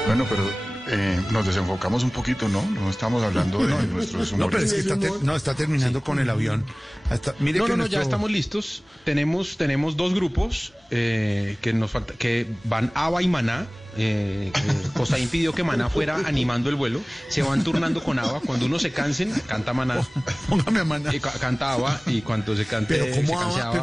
Bueno, pero eh, nos desenfocamos un poquito, ¿no? No estamos hablando de nuestros No, pero es que está, humoristas. ter- no, está terminando con el avión. Hasta, mire no, que no, nuestro- ya estamos listos. Tenemos, tenemos dos grupos eh, que nos falta, que van Ava y Maná. Eh, eh, Costaín pidió que Maná fuera animando el vuelo. Se van turnando con Ava. Cuando uno se cansen, canta Maná. Póngame a Maná. Ca- canta Ava. Y cuando se cante. Pero se ¿cómo canse Ava?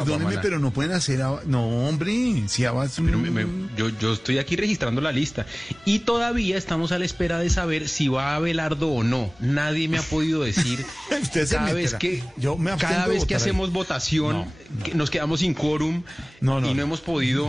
Ava, pero no pueden hacer Ava. No, hombre, si Ava es un... Pero me- me- yo, yo estoy aquí registrando la lista y todavía estamos a la espera de saber si va a Abelardo o no. Nadie me ha podido decir Usted se cada vez que Yo me cada vez que ahí. hacemos votación que nos quedamos sin quórum y no hemos podido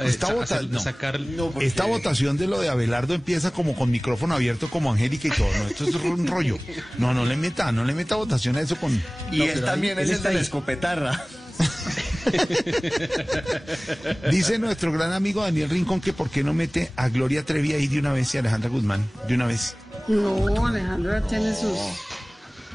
eh, sa- hacer- no. sacar Esta votación de lo de Abelardo empieza como con micrófono abierto como Angélica y todo, ¿no? Esto es un rollo. No, no le meta, no le meta votación a eso con... Y No, él también ahí- es él el de la escopetarra. Dice nuestro gran amigo Daniel Rincón que por qué no mete a Gloria Trevi ahí de una vez y a Alejandra Guzmán de una vez. No, Alejandra tiene sus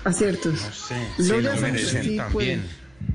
aciertos. Sí, Gloria lo sí merecen puede.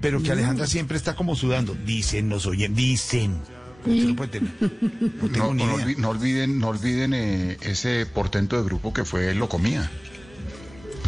Pero que Alejandra siempre está como sudando. Dicen, nos oyen, dicen. No puede tener. No tengo No, ni no idea. olvi- no olviden, no olviden eh, ese portento de grupo que fue Lo Comía.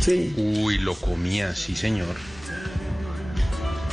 Sí. Uy, lo comía, sí señor.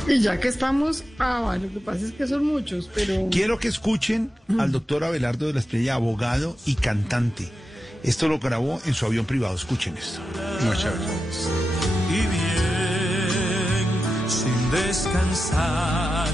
Y ya que estamos, ah, bueno, lo que pasa es que son muchos, pero Quiero que escuchen al doctor Abelardo de la Estrella, abogado y cantante. Esto lo grabó en su avión privado. Escuchen esto. y bien, sin descansar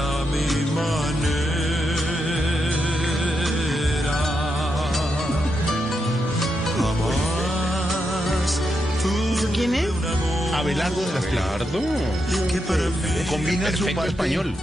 a mi manera. Jamás tuve ¿quién es? Abelardo de la Estrella. que perfecto. Combina su Perfecto parte español.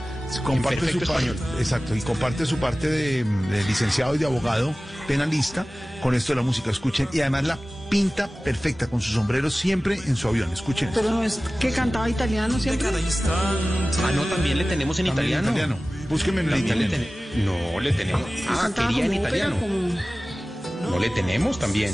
Comparte su perfecto parte, español. exacto, y comparte su parte de, de licenciado y de abogado penalista con esto de la música. Escuchen, y además la pinta perfecta con su sombrero siempre en su avión. Escuchen. esto. pero no es que cantaba italiano siempre. Ah, no, también le tenemos en También italiano. italiano. Búsqueme en el También italiano. ten- No, le tenemos. Ah, quería en italiano. como- No le tenemos también.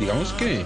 Digamos que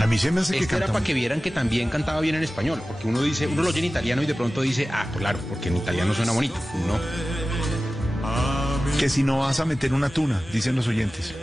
A mí se me hace que este era canta para muy- que vieran que también cantaba bien en español, porque uno dice, uno lo oye en italiano y de pronto dice, ah, claro, porque en italiano suena bonito. No. que si no vas a meter una tuna, dicen los oyentes.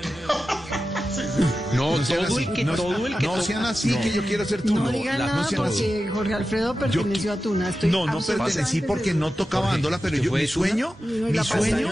No, sean todo así, el que, no, todo el que no sean así no. que yo quiero ser tuna. No digan nada no sean así. porque Jorge Alfredo perteneció a Tuna. Estoy No, no pertenecí porque no tocaba bandola, pero ¿usted yo mi sueño, No, mi sueño,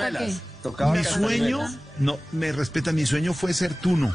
mi sueño, no, me respeta, mi sueño fue ser tuno.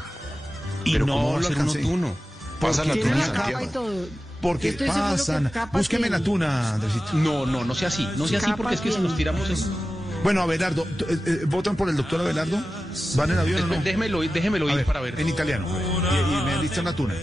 Y Pero no ¿cómo va a lo alcancé. tuno? Pasa la tuna y todo. Porque pasan. Búsqueme la tuna, Andresito. No, no, no sea así. No sea así porque es que si nos tiramos en... Bueno, Abelardo, eh, eh, ¿votan por el doctor Abelardo? ¿Van en avión o no? Déjemelo ir, déjemelo A ir ver, para ver. En italiano. Y, y me una tuna.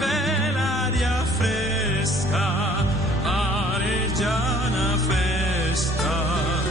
Bell'aria fresca, arellana festa,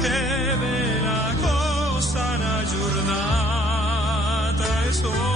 che bella cosa una giornata e sole.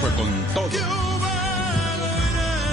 Fue con todo.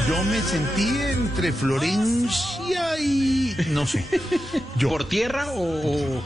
Yo me sentí entre Florencia y... no sé. Yo. ¿Por tierra o...?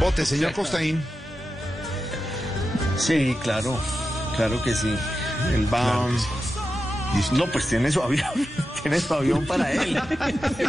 Vote, señor Costaín. Sí, claro, claro que sí. Él va. No, pues tiene su avión, tiene su avión para él.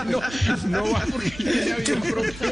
no, no va porque tiene avión propio.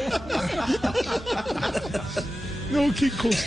No, qué cosa.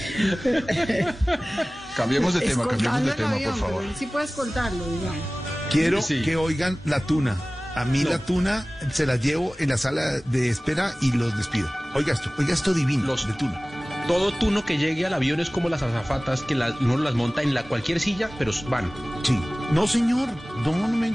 Cambiemos de tema, cambiemos de tema, avión, por favor. sí puede escoltarlo, digamos. Quiero Sí. que oigan la tuna. A mí la tuna se la llevo en la sala de espera y los despido. Oiga esto, oiga esto divino Los- de tuna. Todo tuno que llegue al avión es como las azafatas que las- uno las monta en la cualquier silla, pero van. Sí. No, señor. No, no me...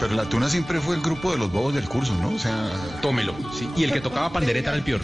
Pero la tuna siempre fue el grupo de los bobos del curso, ¿no? O sea, Tómelo. sí. Y el que tocaba pandereta era el peor.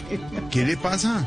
¿Qué le pasa?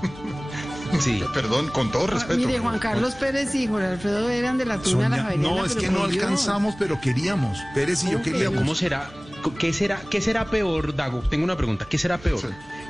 Sí. perdón, con todo respeto. Mire, Juan Carlos Pérez y Jorge Alfredo eran de la Tuna de la Javeriana. no, es que no alcanzamos, pero queríamos. Pérez y yo ¿Cómo que queríamos. ¿Cómo será? ¿Qué será, ¿Qué será peor, Dago? Tengo una pregunta. ¿Qué será peor?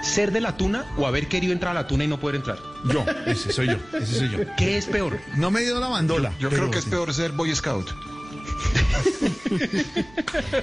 ¿Ser de la tuna o haber querido entrar a la tuna y no poder entrar? Yo, ese soy yo, ese soy yo. ¿Qué es peor? No me dio la bandola. Yo pero creo que es peor ser Boy Scout.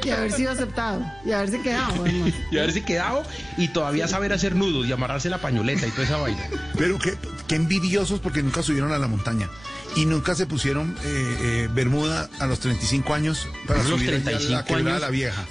Y haber sido aceptado. Y haberse quedado, además. Y haberse quedado y todavía saber hacer nudos y amarrarse la pañoleta y toda esa vaina. Pero qué, qué envidiosos porque nunca subieron a la montaña. Y nunca se pusieron eh, eh, Bermuda a los 35 años para los subir allá a 35 la quebrada años. la vieja.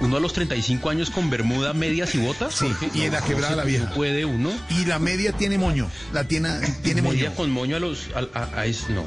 Uno a los 35 años con bermuda, medias y botas. Sí, y en la quebrada no la vieja. no puede uno. Y la media tiene moño. La tiene, tiene moño. Media con moño a los... A, a- a es- no.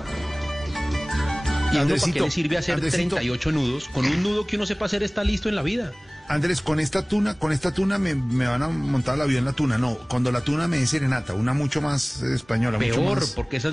¿Y a uno para qué Andresito, le sirve hacer Andresito. 38 nudos? Con un nudo que uno sepa hacer está listo en la vida. Andrés, con esta tuna, con esta tuna me, me van a montar el avión la tuna. No, cuando la tuna me dé serenata, una mucho más española, mucho Peor, más. porque esa...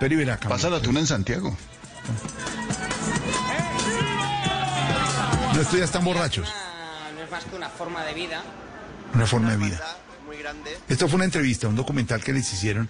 Pero y verá, Pasa la tuna en Santiago. No estoy ya están borrachos. No es más que una forma de vida. Una forma de vida. Muy grande. Esto fue una entrevista, un documental que les hicieron.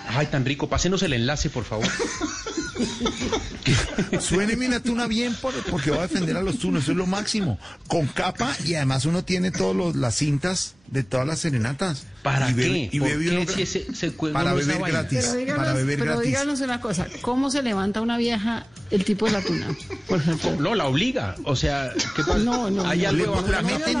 Ay, tan rico. Pásenos el enlace, por favor. Suéneme la tuna bien por- porque va a defender a los tunos, eso es lo máximo. Con capa y además uno tiene todas las cintas de todas las serenatas. ¿Para y qué? Y ¿Por bebe qué uno- si ese- se cuelga para beber gratis. Pero díganos, para beber pero gratis. díganos una cosa, ¿cómo se levanta una vieja el tipo de la tuna? Por ejemplo. No, la obliga. O sea, ¿qué pasa? No, no, Hay no. algo la meten,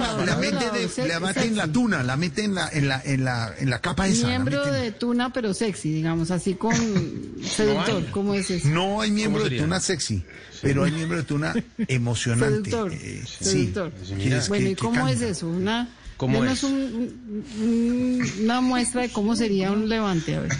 la no, meten, no, se- la tuna, la meten en la, en la, en la, en la capa esa. Miembro de tuna, pero sexy, digamos, así con seductor, ¿cómo es eso? No hay miembro ¿Cómo de tuna sexy, pero hay miembro de tuna emocionante. Seductor. Eh, sí. seductor. ¿Quieres Bueno, que- ¿y cómo es eso? Una, ¿Cómo denos es? un- un- una muestra de cómo sería un levante, a ver.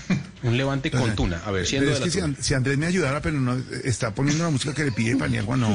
Un levante con tuna. A ver, siendo Pero de es la que si, tuna. An- si Andrés me ayudara, pero no está poniendo la música que le pide Paniagua, no.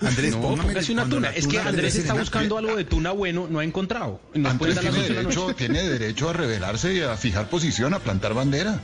Andrés, No, póngame póngase una tuna. Es que Andrés está buscando algo de tuna bueno, no ha encontrado. Puede Andrés tiene derecho, tiene derecho a rebelarse y a fijar posición, a plantar bandera.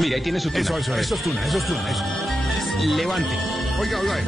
Mira, ahí tiene su tuna. Eso, es tuna, eso es tuna, eso. Levante. Oiga, oiga.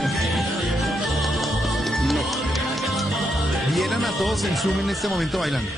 Eh. Vieran a todos en Zoom en este momento bailando.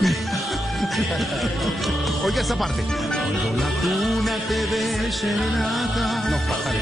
Oiga esta parte. Cuando la tuna te dé serenata. No, pásale.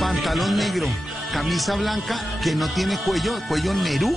Pantalón negro, camisa blanca que no tiene cuello, cuello Nerú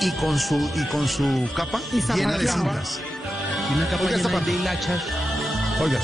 y con su y con su capa Y llena de cintas. Y una capa Oiga esta llena parte. de hilachas. Oiga.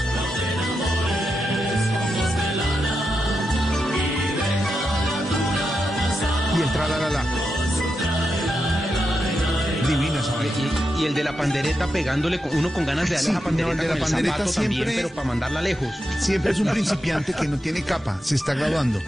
Y, y el de la pandereta pegándole con- uno con ganas de darle Sí, la pandereta no, el de la con el pandereta también, siempre- pero para mandarla lejos. Siempre es un principiante que no tiene capa, se está graduando.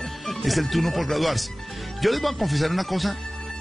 Es el turno por graduarse. Yo les voy a confesar una cosa,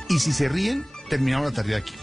y si se ríen, terminamos la tarea aquí.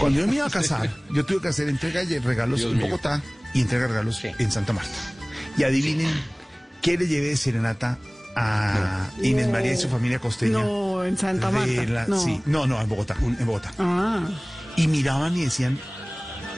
Cuando yo me iba a casar, yo tuve que hacer entrega de regalos Dios en mío. Bogotá y entrega de regalos Sí. en Santa Marta. Y adivinen qué le llevé de serenata a Inés María y su familia costeña. No, en Santa Marta. la- no. sí, no, no, en Bogotá, en Bogotá. Ah, Y miraban y decían,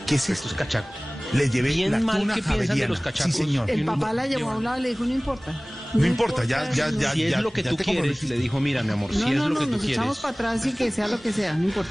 ¿qué es Estos esto? cachacos. Les llevé Bien la mal tuna que piensan de los Sí, cachacos. señor. el papá la llevó a un lado y le dijo, no importa. No importa, ya, ya, ya. Si es ya- lo que ya tú quieres, le dijo, mira, mi amor, si No, es no, lo no, que tú nos quieres. echamos para atrás y que sea lo que sea, no importa.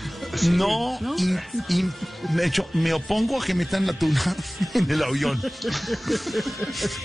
No, ¿No? y, y, de hecho, me opongo a que metan la tuna en el avión.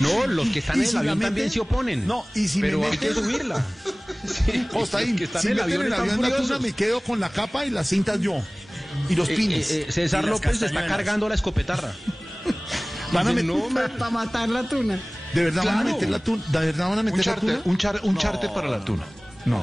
No, los que están en el si avión meten- también se oponen. No, y si pero me hay que meten- subirla. Sí, Costa ahí, los que están si en el meten avión en el avión la tuna, me quedo con la capa y las cintas yo. Y los Eh, pines. eh, eh, César López está castañuelas. cargando la escopetarra. Van a Dice, met- no, me- Para matar la tuna. ¿De verdad van a claro. meter la tuna? ¿De verdad van a Un meter la charter, tuna? un, char- un charter para la tuna. No,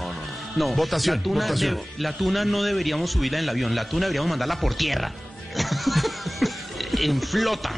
No, Votación, la tuna, votación. de- la tuna no deberíamos subirla en el avión, la tuna deberíamos mandarla por tierra. en flota.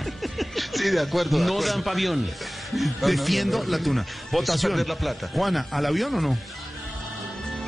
Sí, de acuerdo. de No acuerdo. dan pa' avión. no, Defiendo no, no. la tuna. Votación. perder la plata. Juana, ¿al avión o no?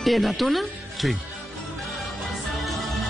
¿Y en la tuna? Sí.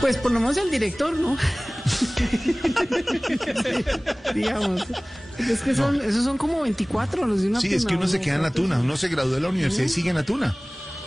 Pues por lo menos el director, ¿no? Digamos. Es que son, esos son como 24 los de una Sí, tuna. es que uno se queda en la tuna. Uno se graduó de la universidad y sigue en la tuna.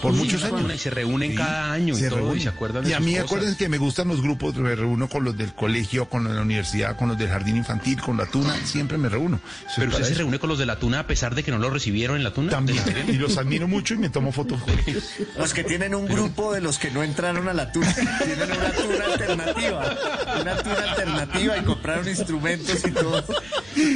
Por Sí, muchos años. y se reúnen Sí, cada año y todo, y se acuerdan de Y a mí, acuérdense que me gustan los grupos, me reúno con los del colegio, con los de la universidad, con los del jardín infantil, con la tuna, siempre me reúno. Eso Pero usted se reúne con los de la tuna a pesar de que no lo recibieron en la tuna. También. Y los admiro mucho y me tomo fotos con ellos. Los que tienen un grupo de los que no entraron a la tuna. Tienen una tuna alternativa. Una tuna alternativa y compraron instrumentos y todo.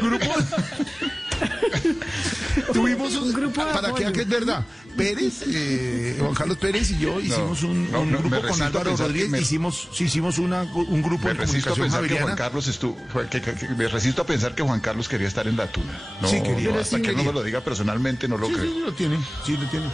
Grupo. Tuvimos un, grupo de para que que es verdad. Pérez, eh, Juan Carlos Pérez y yo hicimos un, no, un no, me grupo con Álvaro Rodríguez, me- hicimos, hicimos una, un grupo Me de resisto a comunicación pensar que Juan javeriana. Carlos estuvo, que- que- que- me resisto a pensar que Juan Carlos quería estar en la tuna. No, Sí, quería. no, hasta sí que él no quería. me lo diga personalmente no lo Sí, creo. sí, lo tiene, sí, lo tiene.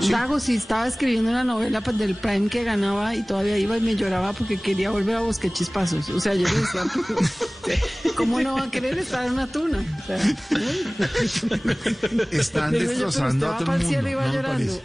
Sí. Dago, si estaba escribiendo una novela pues, del Prime que ganaba y todavía iba y me lloraba porque quería volver a Bosque Chispazos. O sea, yo le decía, ¿cómo no va a querer estar en una tuna? O sea, Están destrozando a todo el mundo.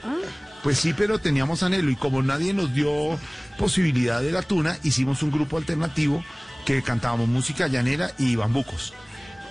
Ah, Pues sí, pero teníamos anhelo y como nadie nos dio posibilidad de la tuna, hicimos un grupo alternativo que cantábamos música llanera y bambucos.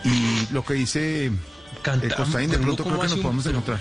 Y lo que dice el Costaín, de pronto ¿cómo creo que nos un- podemos pero- encontrar.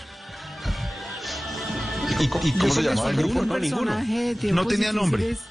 ¿Y, y cómo se llamaba el grupo? No, ninguno. No tenía nombre. difíciles.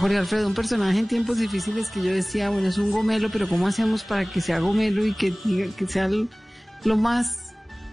Jorge Alfredo, un personaje en tiempos difíciles que yo decía, bueno, es un gomelo, pero ¿cómo hacemos para que sea gomelo y que, diga- que sea lo más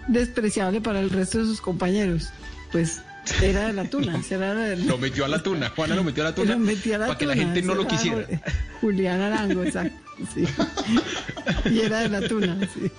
despreciable para el resto de sus compañeros? Pues era de la tuna, era de Lo metió a la tuna. Juana lo metió a la tuna. Lo metí a la para que la gente no lo era quisiera. Ju- Julián Arango, exacto. Sí. Y era de la tuna, sí.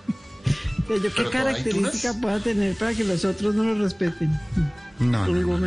O sea, yo qué ¿Pero todavía hay característica pueda tener para que los otros no lo respeten. No, no,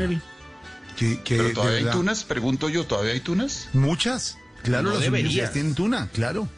Pero todavía hay tunas, pregunto yo, ¿todavía hay tunas? Muchas. Claro, No las debería. tienen tuna, claro.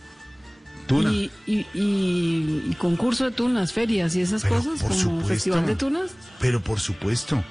Tuna. Y, y, y- y concurso de tunas, ferias y esas Pero cosas, por como supuesto. festival de tunas. Pero por supuesto.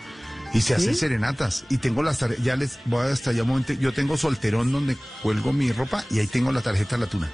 Y se hacen serenatas. Y tengo las tarjetas, ya les voy hasta allá un momento. Yo tengo solterón donde cuelgo mi ropa y ahí tengo la tarjeta de la tuna.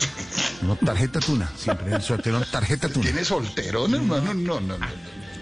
No, tarjeta tuna, siempre. El solterón, tarjeta tuna. ¿Tiene solterón, hermano? No, no, no.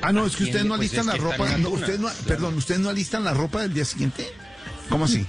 Ah, no, es que ustedes no Pues alistan la ropa. no, ustedes no, claro. Perdón, ¿ustedes no alistan la ropa del día siguiente? ¿Cómo así?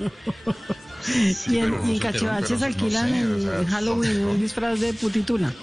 y en, en no pero no alquilan sé, en, o sea, en Halloween un disfraz de putituna,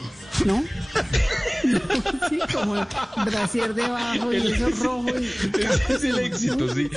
¿no? sí, como el brasier debajo y eso rojo. Y, Ese es el éxito, sí.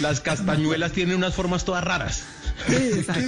Las castañuelas tienen unas formas todas raras. sí, exacto.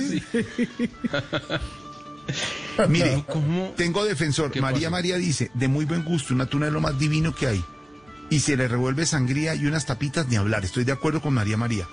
Mire, ¿Cómo? tengo defensor. ¿Qué María? María dice, de muy buen gusto, una tuna es lo más divino que hay. Y se le revuelve sangría y unas tapitas ni hablar. Estoy de acuerdo con María María.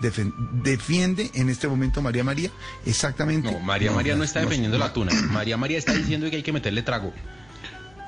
Defiende en este momento María María exactamente. No, María María no está defendiendo no. la tuna. María María está diciendo que hay que meterle trago.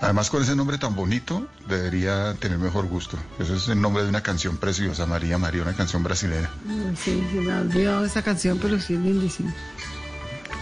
Además, con ese nombre tan bonito, debería tener mejor gusto. Ese es el nombre de una canción preciosa, María María, una canción brasileña. Sí, se me ha olvidado esa canción, pero sí es lindísima.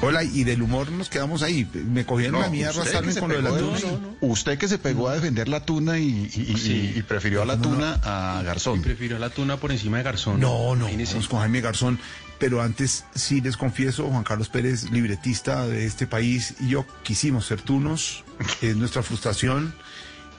Hola, y del humor nos quedamos ahí. Me cogieron a mí a usted arrastrarme con lo de la tuna. Usted que se pegó a defender la tuna y, y- y- Sí. y prefirió a la tuna a Garzón. Prefirió la tuna por encima de Garzón. No, no, vamos con Jaime Garzón. Pero antes, sí les confieso, Juan Carlos Pérez, libretista de este país, y yo quisimos ser tunos. Es nuestra frustración.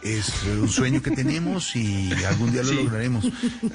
Es un sueño que tenemos y algún día lo Sí. lograremos.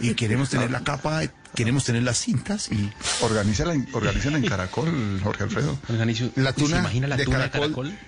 Y queremos tener la capa, queremos tener las cintas y Organízala en, organízala en Caracol, Jorge Alfredo. Organizo- La tuna ¿Se imagina la de tuna de caracol? caracol?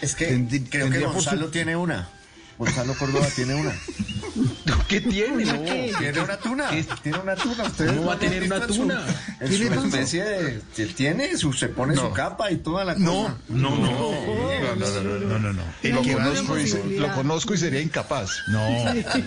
Es que creo que Gonzalo su- tiene una. Gonzalo Córdoba tiene una. ¿Qué tiene? No. Tiene una tuna. ¿Qué? Tiene una tuna. Ustedes ¿Cómo no va a tener una su- tuna? En ¿Qué su le especie de. Tiene, su, se pone su capa y toda la No, cosa. no, no, no, no, no, no, no, no. El Lo conozco, y, se- lo conozco y sería incapaz. No,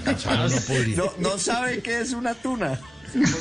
Gonzalo no podría. No, no sabe qué es una tuna.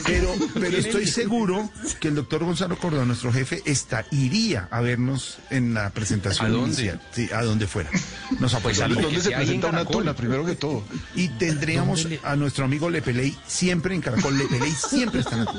Pero, pero estoy seguro que el doctor Gonzalo Córdoba, nuestro jefe, está, iría a vernos en la presentación ¿A dónde? inicial. Sí, a donde fuera. Nos Pues apoyaría. a lo ¿Dónde se presenta una tuna, primero que todo? Y tendríamos ¿Dónde le- a nuestro amigo Lepeley siempre en Caracol. Lepeley siempre está en la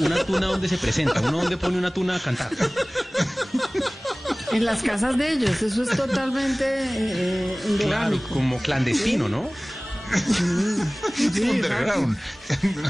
Una tuna donde se presenta, uno donde pone una tuna a cantar. En las casas de ellos, eso es totalmente eh, Claro, endogámico. como clandestino, ¿no? Sí, underground.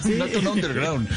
Una tuna underground.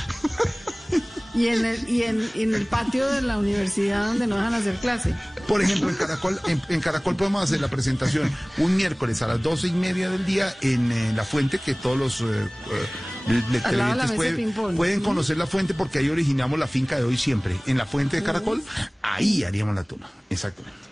Y en el, y en, y en el patio de la universidad donde no dejan hacer clase. Por ejemplo, en Caracol, en, en Caracol podemos hacer la presentación un miércoles a las doce y media del día en eh, la fuente que todos los eh, eh, televidentes pueden, pueden conocer la fuente porque ahí originamos la finca de hoy siempre. En la fuente de Caracol, ahí haríamos la tuna. Exactamente.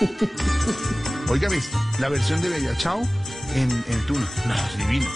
Óigame, la versión de Bella Chao en, en tuna. No, es divino.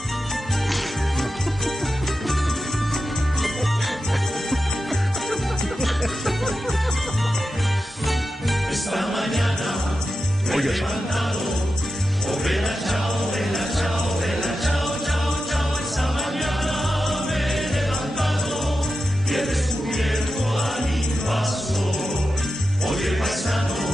Oiga eso. Paniagua.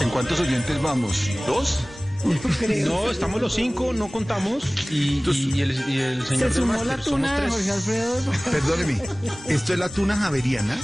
¿En, cuántos oyentes vamos? ¿Dos? No, estamos los cinco, no contamos. Y, el, y el señor Se del sumó máster, la somos tuna de tres. Jorge Alfredo. Perdóneme, esto es la tuna javeriana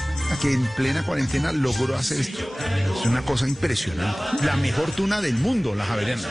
que en plena cuarentena logró hacer esto. Es una cosa impresionante. La mejor tuna del mundo, la javeriana.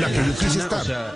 La que yo quise O estar. sea,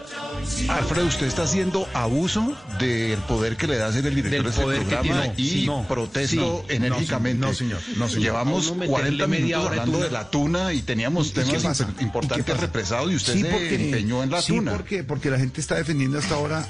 Alfredo, usted está haciendo abuso del poder que le da ser el director Del de este programa tiene. y Sí. protesto Sí. enérgicamente. No, señor. No, señor. Llevamos A uno meterle 40 media minutos hablando de la tuna y teníamos ¿Y qué temas importantes represados y usted Sí, se porque- empeñó en la sí, tuna. porque, porque la gente está defendiendo hasta ahora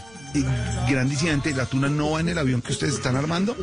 grandísimamente. La tuna no va en el avión que ustedes están armando.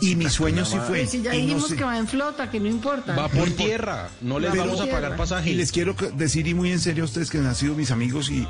Y mi sueño sí fue. Pero si ya no dijimos sé- que va en flota, que no importa. Va por tierra, no les Pero- vamos a pagar pasaje. Y les quiero decir, y muy en serio a ustedes que han sido mis amigos y,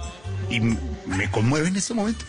me conmueven en este momento,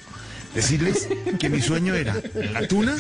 decirles que mi sueño era la tuna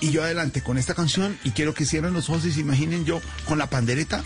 y yo adelante con esta canción y quiero que cierren los ojos y se imaginen yo con la pandereta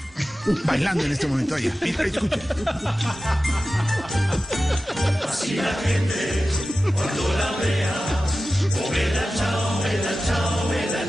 bailando en este momento allá. Mira, escuchen.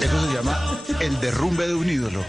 Eso se llama el derrumbe de un ídolo.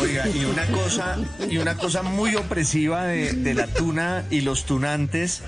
Oiga, y una cosa, y una cosa muy opresiva de, de la tuna y los tunantes,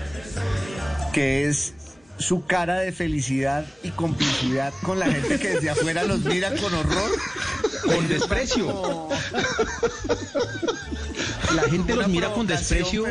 que es su cara de felicidad y complicidad con la gente que desde afuera los mira con horror. Con desprecio. La gente los mira con desprecio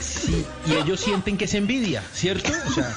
sí, y ellos sienten que es envidia, ¿cierto? O sea,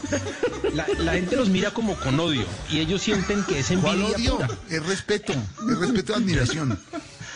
la, la gente los mira como con odio y ellos sienten que es ¿Cuál envidia odio? pura. Es respeto, es respeto y admiración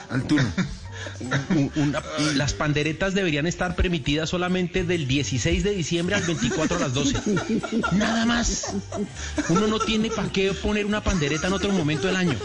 al tuna. Una- las panderetas deberían estar permitidas solamente del 16 de diciembre al 24 a las 12. Nada más. Uno no tiene para qué poner una pandereta en otro momento del año.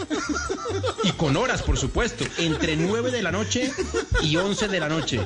Y con horas, por supuesto. Entre 9 de la noche y 11 de la noche.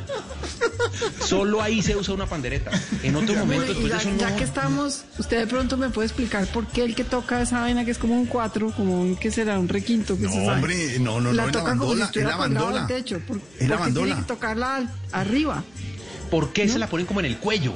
Solo ahí se usa una pandereta. En otro momento, ya, eso ya no. que estamos, usted de pronto me puede explicar por qué el que toca esa vaina que es como un cuatro, como un, ¿qué será? Un requinto. que No, se hombre, no, no, la no, la toca como si bandola, la bandola. techo. ¿Por, Es la por qué tiene que tocarla arriba? ¿Por qué se la ponen como en el cuello?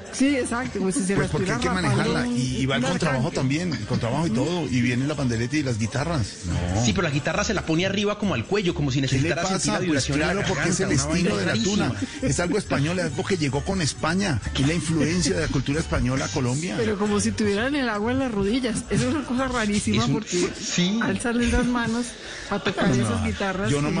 Sí, exacto. Pues, si se Pues porque hay que manejarla y, y va contrabajo arcante. también, el contrabajo y todo, y viene la pandereta y las guitarras. No. Sí, pero la guitarra se la pone arriba como al cuello, como si ¿Qué le necesitara sentir pasa? la Pues vibración la claro, porque es el estilo de la tuna. Es algo español, es algo que llegó con España. Es la influencia de la cultura española a Colombia. Pero como si tuvieran el agua en las rodillas. Eso es una cosa rarísima un- porque sí. alzarles las manos a tocar esas guitarras. yo no me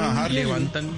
bajar. Levantan,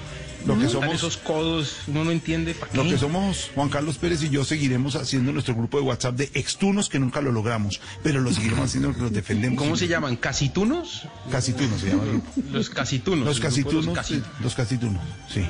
Lo que levantan somos- esos codos, uno no entiende para qué. Lo que somos Juan Carlos Pérez y yo seguiremos haciendo nuestro grupo de WhatsApp de extunos que nunca lo logramos, pero lo seguiremos haciendo los defendemos. ¿Cómo se llaman? ¿Casitunos? Casitunos se llama el grupo. Los casitunos. Los casitunos, los casi- los casitunos, sí.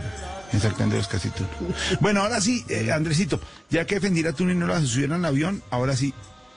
Exactamente, los casitunos. Bueno, ahora sí, eh, Andresito, ya que defendí la tuna y no la subiera en el avión, ahora sí,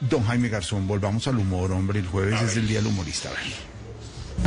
don Jaime Garzón, volvamos al humor, hombre, el jueves es el día del humorista. A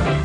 ver.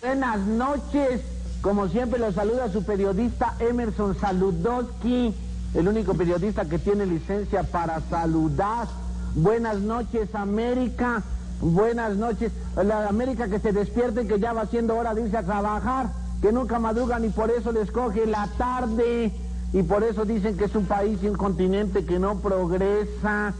Buenas noches, como siempre los saluda su periodista Emerson Saludowski, el único periodista que tiene licencia para saludar. Buenas noches América, buenas noches. La América que se despierte que ya va siendo hora de irse a trabajar, que nunca madrugan y por eso les coge la tarde y por eso dicen que es un país y un continente que no progresa.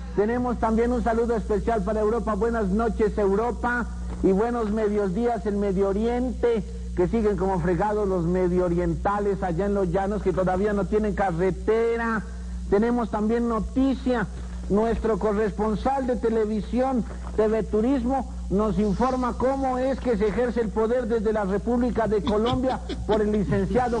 Tenemos también un saludo especial para Europa. Buenas noches Europa y buenos medios días en Medio Oriente, que siguen como fregados los medio orientales allá en los llanos que todavía no tienen carretera. Tenemos también noticia. Nuestro corresponsal de televisión, TV Turismo, nos informa cómo es que se ejerce el poder desde la República de Colombia por el licenciado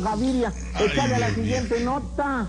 Gaviria. Échale a la siguiente nota.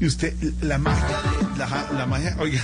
Y usted, la de- la, la magia, oiga,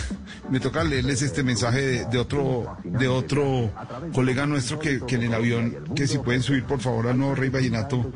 me toca leerles este mensaje de, de otro, de otro colega nuestro que, que en el avión, que si pueden subir por favor al nuevo Rey Vallenato,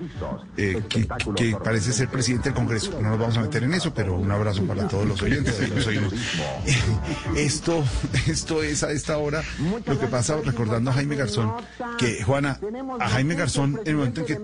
eh, que, que parece ser presidente del Congreso. No nos vamos a meter en eso, pero un abrazo para todos los oyentes, ahí los oímos. Esto, esto es a esta hora lo que pasa recordando a Jaime Garzón, que Juana, a Jaime Garzón, en el momento en que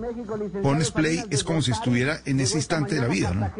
pones play, es como si estuviera en ese instante de la vida, ¿no?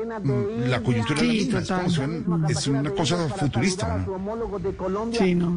La coyuntura es la misma, es, como si es una cosa futurista, ¿no? Sí, no.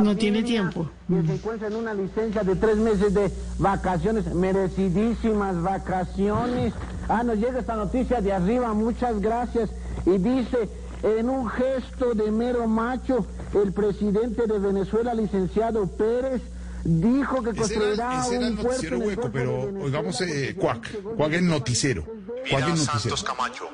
No tiene tiempo. Que se encuentra en una licencia de tres meses de vacaciones, merecidísimas vacaciones. Ah, nos llega esta noticia de arriba, muchas gracias. Y dice, en un gesto de mero macho, el presidente de Venezuela, licenciado Pérez, dijo que Ese construirá era, ese era el un puerto noticiero el hueco, pero oigamos eh, Cuac, Cuac el noticiero, Cuac el noticiero. Santos Camacho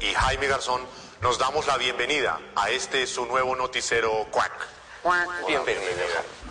y Jaime Garzón, nos damos la bienvenida a este su nuevo noticiero Cuac. Bienvenido.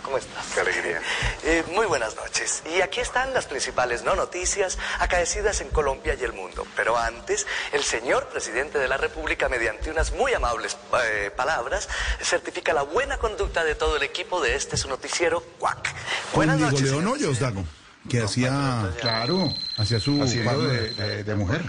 ¿cómo estás? Qué alegría. Eh, muy buenas noches. Y aquí están las principales no noticias acaecidas en Colombia y el mundo. Pero antes, el señor presidente de la República, mediante unas muy amables eh, palabras, certifica la buena conducta de todo el equipo de este su noticiero Cuac. Con Buenas Diego noches. León Hoyos, Dago, que hacía, claro, hacía su Así barba de, de- de mujer.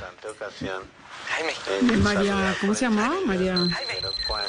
De María, ¿cómo se llamaba? María.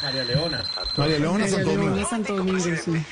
María Leona. María Leona Santo Domingo. Leona Santo Domingo, sí.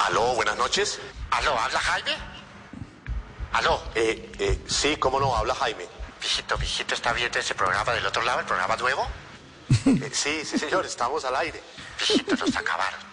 Aló, buenas noches. ¿Aló, habla Jaime? ¿Aló? Eh, eh, sí, cómo no, habla Jaime. Viejito, viejito, ¿está viendo ese programa del otro lado, el programa nuevo? Eh, sí, sí, señor, estamos al aire. Viejito, nos acabaron.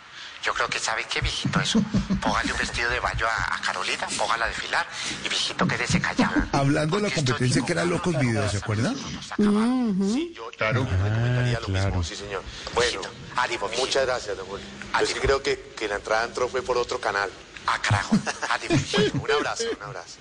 Yo creo que sabe qué, viejito, eso. Póngale un vestido de baño a, a Carolina, póngala a desfilar y viejito, quédese callado. Hablando de la competencia que era Locos Videos, ¿se acuerdan? Claro. Recomendaría lo mismo, sí, señor. Bueno, ánimo, muchas gracias, don Julio. Yo sí creo que, que la entrada entró fue por otro canal. Ah, carajo. Ánimo. un abrazo, un abrazo.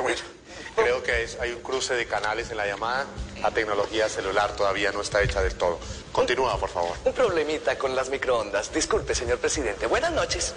Bueno, creo que es- hay un cruce de canales en la llamada. La tecnología celular todavía no está hecha del todo. Continúa, por favor. Un problemita con las microondas. Disculpe, señor presidente. Buenas noches.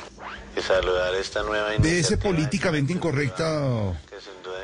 Y saludar esta nueva De ese políticamente incorrecta,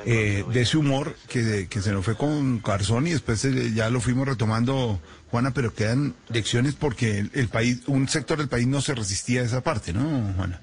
eh, de ese humor que, que se nos fue con Garzón y después eh, ya lo fuimos retomando, Juana, pero quedan lecciones porque el, el país, un sector del país no se resistía a esa parte, ¿no, Juana?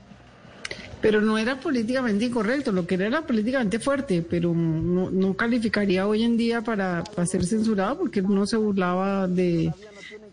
Pero no era políticamente incorrecto, lo que era era políticamente fuerte, pero no, no calificaría hoy en día para, para ser censurado porque no se burlaba de,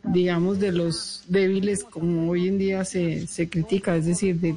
digamos, de los débiles como hoy en día se, se critica, es decir, de,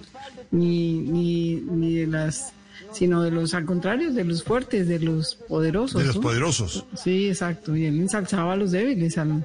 ni, ni, ni de las, sino de los, al contrario, de los fuertes, de los poderosos. De los ¿no? poderosos. Sí, exacto, y él ensalzaba a los débiles, al-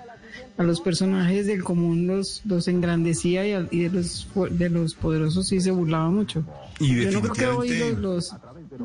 a los personajes del común los, los engrandecía y, y de los de los poderosos sí se burlaba mucho. Y Yo no creo que hoy los, los,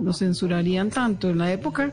los censurarían tanto. En la época,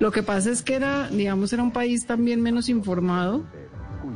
lo que pasa es que era, digamos, era un país también menos informado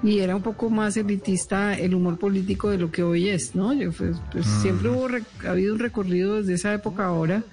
y era un poco más elitista el humor político de lo que hoy es, ¿no? Yo, pues, pues, Mm. Siempre hubo ha habido un recorrido desde esa época ahora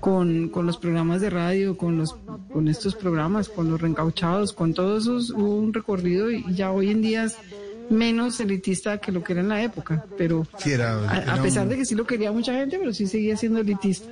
con, con los programas de radio, con los con estos programas, con los reencauchados, con todos esos hubo un recorrido y ya hoy en día es menos elitista que lo que era en la época, pero Sí, era- a, era a pesar un- de que sí lo quería mucha gente, pero sí seguía siendo elitista.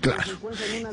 Claro.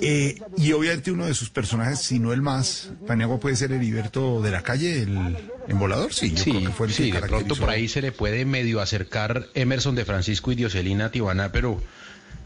Eh, y obviamente uno de sus personajes, si no el más, Paniagua puede ser Heriberto de la calle, el embolador, sí, yo Sí, creo que fue el que sí, de pronto caracterizó. por ahí se le puede medio acercar Emerson de Francisco y Dioselina Tibana, pero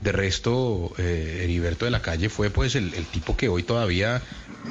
de resto eh, Heriberto de la Calle fue pues el, el tipo que hoy todavía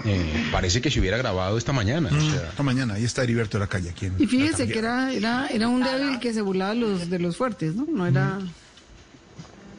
eh, parece que se hubiera grabado esta mañana. o Mm, sea, Esta mañana, ahí está Heriberto de la calle. Aquí en Y fíjese que era, era, era un débil que se burlaba de los, de los fuertes, ¿no? No era...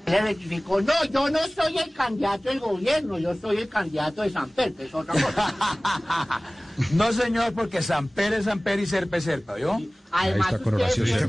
Le rectificó, no, yo no soy el candidato del gobierno, yo soy el candidato de Samper, que es otra cosa. No, señor, porque Samper es Samper y Serpa es Serpa, ¿yo? Además, usted correlación, piensa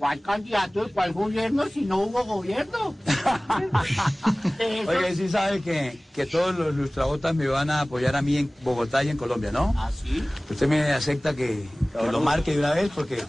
¿cuál candidato de cuál gobierno si no hubo gobierno? Oye, sí sabe que, que todos los lustrabotas me van a apoyar a mí en Bogotá y en Colombia, ¿no? ¿Ah, sí? Usted me acepta que, que lo marque de una vez porque...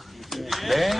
¿Ve?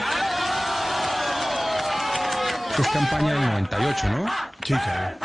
es campaña del 98, ¿no? Sí, claro.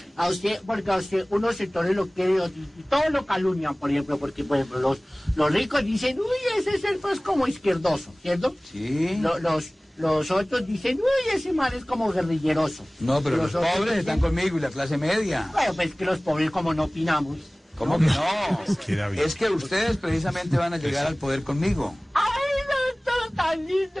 A usted, porque a usted unos sectores lo quieren y todos lo calumnian, por ejemplo, porque por ejemplo los, los ricos dicen, uy, ese Serpa es como izquierdoso, ¿cierto? Sí. Lo- los, los otros dicen, uy, ese man es como guerrilleroso. No, pero los pobres dicen, están conmigo y la clase media. Bueno, pues que los pobres como no opinamos. ¿Cómo que no? Es que ustedes precisamente van a llegar al poder conmigo. ¡Ay, no, todo tan lindo!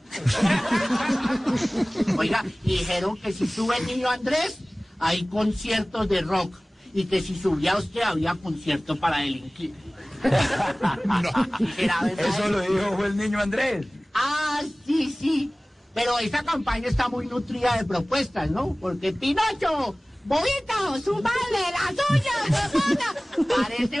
Oiga, dijeron que si sube el niño Andrés, hay conciertos de rock. Y que si subía usted, había concierto para delinquir. ¿Será verdad Eso lo dijo el niño Andrés. Ah, sí, sí. Pero esta campaña está muy nutrida de propuestas, ¿no? Porque Pinocho, Bobito, su madre, la suya, su hermana. Parece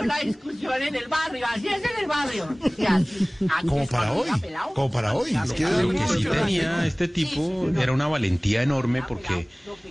una discusión en el barrio, así es en el barrio. Y así- antes Como para hoy, pelado, como para hoy. es que Lo que sí tenía este tipo era una valentía enorme porque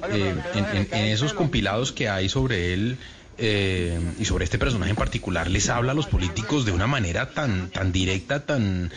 eh, en, en- en esos compilados que hay sobre él eh, y sobre este personaje en particular les habla a los políticos de una manera tan tan directa, tan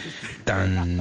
tan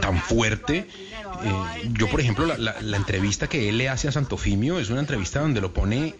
tan fuerte. Eh, yo, por ejemplo, la, la- la entrevista que él le hace a Santofimio es una entrevista donde lo pone,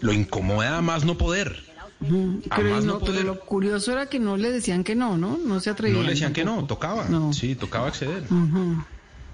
lo incomoda a más no poder. Pero, Jamás no, no pero poder. lo curioso era que no le decían que no, ¿no? No se atrevían. No le decían que no, tocaba. No. Sí, tocaba acceder. Ujú.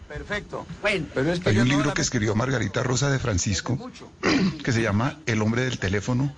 Perfecto. Bueno, Pero es que hay un libro que escribió Margarita Rosa de Francisco que se llama El hombre del teléfono,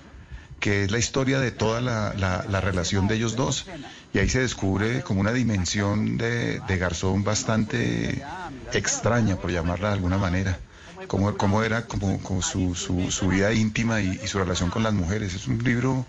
que es la historia de toda la, la- la relación de ellos dos. Y ahí se descubre como una dimensión de, de Garzón bastante extraña, por llamarla de alguna manera. Cómo, cómo era como, como su, su, su vida íntima y, y su relación con las mujeres. Es un libro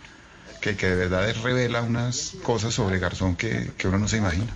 que, que de verdad revela unas cosas sobre Garzón que, que uno no se imagina.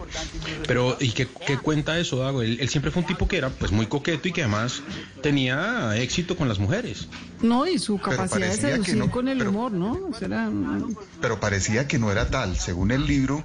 Pero, ¿y qué, qué cuenta eso, Dago? Él, él siempre fue un tipo que era pues muy coqueto y que además tenía éxito con las mujeres. No, y su capacidad de seducir no, con el humor, ¿no? O sea, era- pero parecía que no era tal. Según el libro,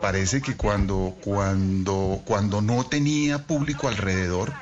parece que cuando, cuando, cuando no tenía público alrededor,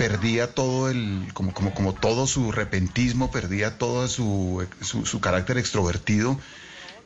perdía todo el, como, como, como todo su repentismo, perdía todo su, su, carácter extrovertido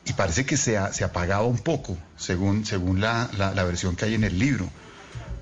y parece que se, se apagaba un poco, según, según la, la, la versión que hay en el libro.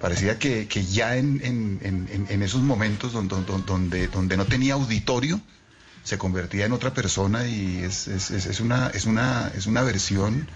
Parecía que, que ya en, en, en, en esos momentos donde, donde, donde, no tenía auditorio, se convertía en otra persona y es, es, es una, es, una, es una versión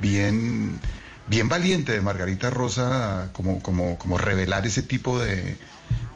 bien, bien valiente de Margarita Rosa, como, como, como revelar ese tipo de,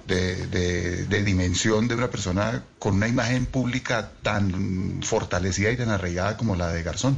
de, de- de dimensión de una persona con una imagen pública tan fortalecida y tan arraigada como la de Garzón.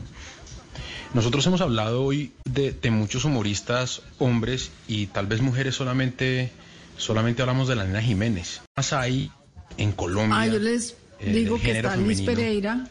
Nosotros hemos hablado hoy de, de muchos humoristas hombres y tal vez mujeres solamente, solamente hablamos de la nena Jiménez. Más hay en Colombia. Ah, yo les eh, digo que está Liz. Pereira.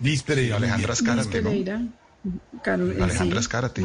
Liz Pereira. Alejandra Escárate, ¿no? Pereira. Carol- Alejandra sí. Escárate.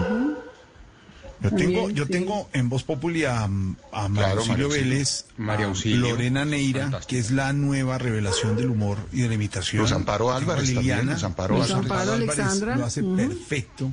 Yo tengo, yo sí. tengo en Voz Populi a, a María Claro, Auxilio María Auxilio. Vélez, María a Auxilio. Lorena Neira, Fantástico. que es la nueva revelación del humor y de la imitación. Luz Amparo Álvarez también, Liliana. Luz Amparo Álvarez. Amparo Alexandra. lo hace perfecto.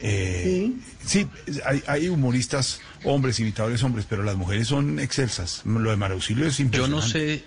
Eh, sí, hay, hay humoristas hombres, imitadores hombres, pero las mujeres son excelsas. Lo de María Auxilio es Yo impresionante. no sé,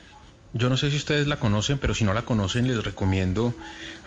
yo no sé si ustedes la conocen, pero si no la conocen les recomiendo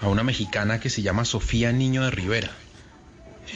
a una mexicana que se llama Sofía Niño de Rivera.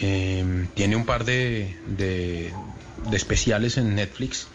Eh, tiene un par de, de- de especiales en Netflix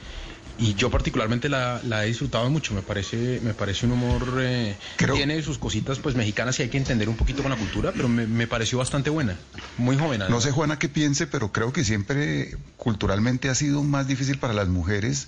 y yo particularmente la, la he disfrutado mucho. Me parece, me parece un humor eh, Creo- tiene sus cositas pues mexicanas y hay que entender un poquito con la cultura, pero me, me pareció bastante buena, muy joven. No sé, Juana, qué piense, pero creo que siempre culturalmente ha sido más difícil para las mujeres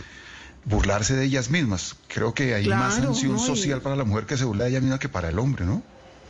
burlarse de ellas mismas. Creo que hay más sanción ¿no? Y- social para la mujer que se burla de ella misma que para el hombre, ¿no?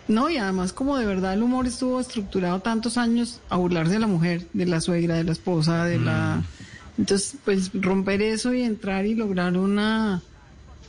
No, y además como de verdad el humor estuvo estructurado tantos años a burlarse de la mujer, de la suegra, de la esposa, de la... Entonces, pues romper eso y entrar y lograr una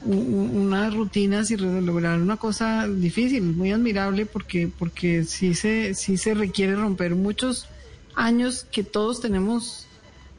unas rutinas y lograr una cosa difícil, muy admirable porque porque sí se sí se requiere romper muchos años que todos tenemos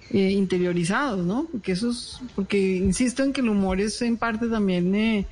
eh, interiorizados, ¿no? Porque eso es, porque insisto en que el humor es en parte también eh,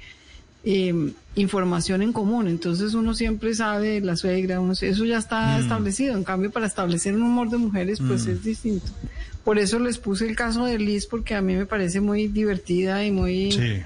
eh, información en común, entonces uno siempre sabe de la suegra, uno- eso ya está Mm. establecido, en cambio para establecer un humor de mujeres pues Mm. es distinto. Por eso les puse el caso de Liz porque a mí me parece muy divertida y muy Sí.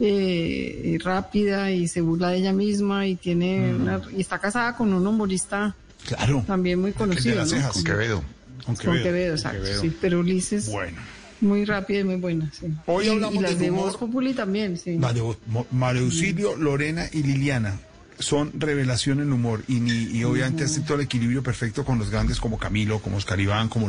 eh, rápida y se burla de ella misma y tiene Mm. una- y está casada con un humorista Claro. también muy de conocido. Con- Quevedo. Con con Quevedo. Quevedo, exacto, Quevedo. sí, pero Liz es Bueno. Muy rápida y muy buena, sí. Hoy hablamos y las de humor. Voz Populi también, sí. Mo- María Auxilio, Lorena y Liliana son revelación en humor y, ni, y obviamente hace todo el equilibrio perfecto con los grandes como Camilo, como Oscar Iván, como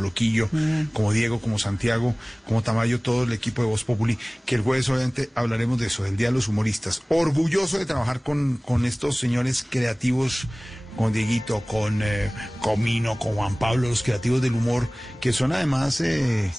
Loquillo, como Diego, como Santiago, como Tamayo, todo el equipo de Voz Populi, que el jueves obviamente hablaremos de eso, del Día de los Humoristas. Orgulloso de trabajar con, con estos señores creativos, con Dieguito, con eh, Comino, con Juan Pablo, los creativos del humor, que son además... Eh,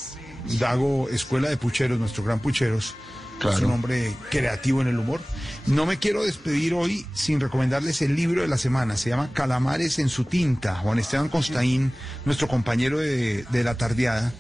Dago, Escuela de Pucheros, nuestro gran Pucheros, Claro. es un hombre creativo en el humor. No me quiero despedir hoy sin recomendarles el libro de la semana. Se llama Calamares en su tinta. Juan Esteban Constaín, nuestro compañero de, de la tardeada,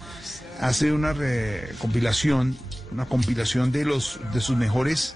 hace una compilación, una compilación de los de sus mejores,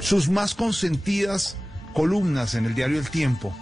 sus más consentidas columnas en el diario El Tiempo.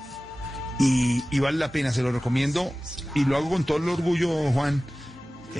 Y, y vale la pena, se lo recomiendo y lo hago con todo el orgullo, Juan,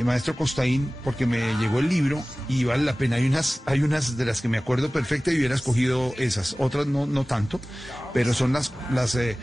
maestro Costaín, porque me llegó el libro y vale la pena. Hay unas, hay unas de las que me acuerdo perfecta y hubiera escogido esas, otras no, no tanto, pero son las, las eh,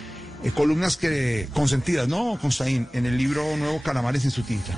eh, columnas que consentidas, ¿no, Costaín? En el libro nuevo Calamares en su tinta.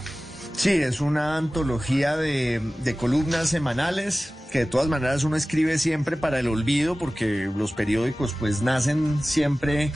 Sí, es una antología de, de columnas semanales que de todas maneras uno escribe siempre para el olvido porque los periódicos pues nacen siempre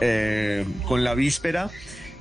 eh, con la víspera,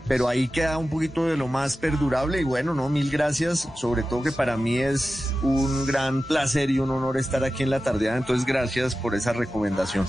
pero ahí queda un poquito de lo más perdurable y bueno, no, mil gracias, sobre todo que para mí es un gran placer y un honor estar aquí en la tardeada, entonces gracias por esa recomendación.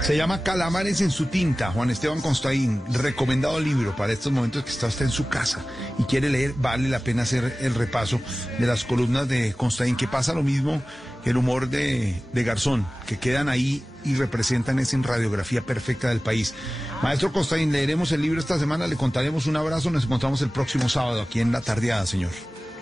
Se llama Calamares en su tinta, Juan Esteban Constaín, recomendado libro para estos momentos que está usted en su casa y quiere leer, vale la pena hacer el repaso de las columnas de Constaín, que pasa lo mismo el humor de, de Garzón, que quedan ahí y representan esa radiografía perfecta del país. Maestro Constaín, leeremos el libro esta semana, le contaremos un abrazo, nos encontramos el próximo sábado aquí en la tardeada, señor.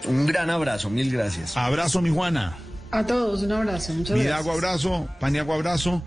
Un gran abrazo, mil gracias. Abrazo, mi Juana. A todos, un abrazo. Muchas Midago, gracias. abrazo, Paniago, abrazo.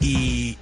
Y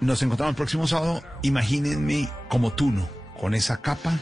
nos encontramos el próximo sábado. Imagínense como Tuno, con esa capa,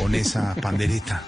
con esa pandereta.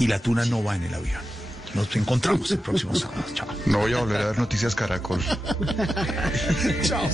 Y la tuna no va en el avión. Nos encontramos el próximo sábado. Chao. No voy a volver a ver Noticias Caracol. Chao.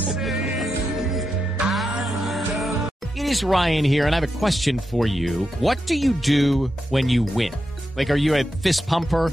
It is Ryan here, and I have a question for you. What do you do when you win? Like, are you a fist pumper?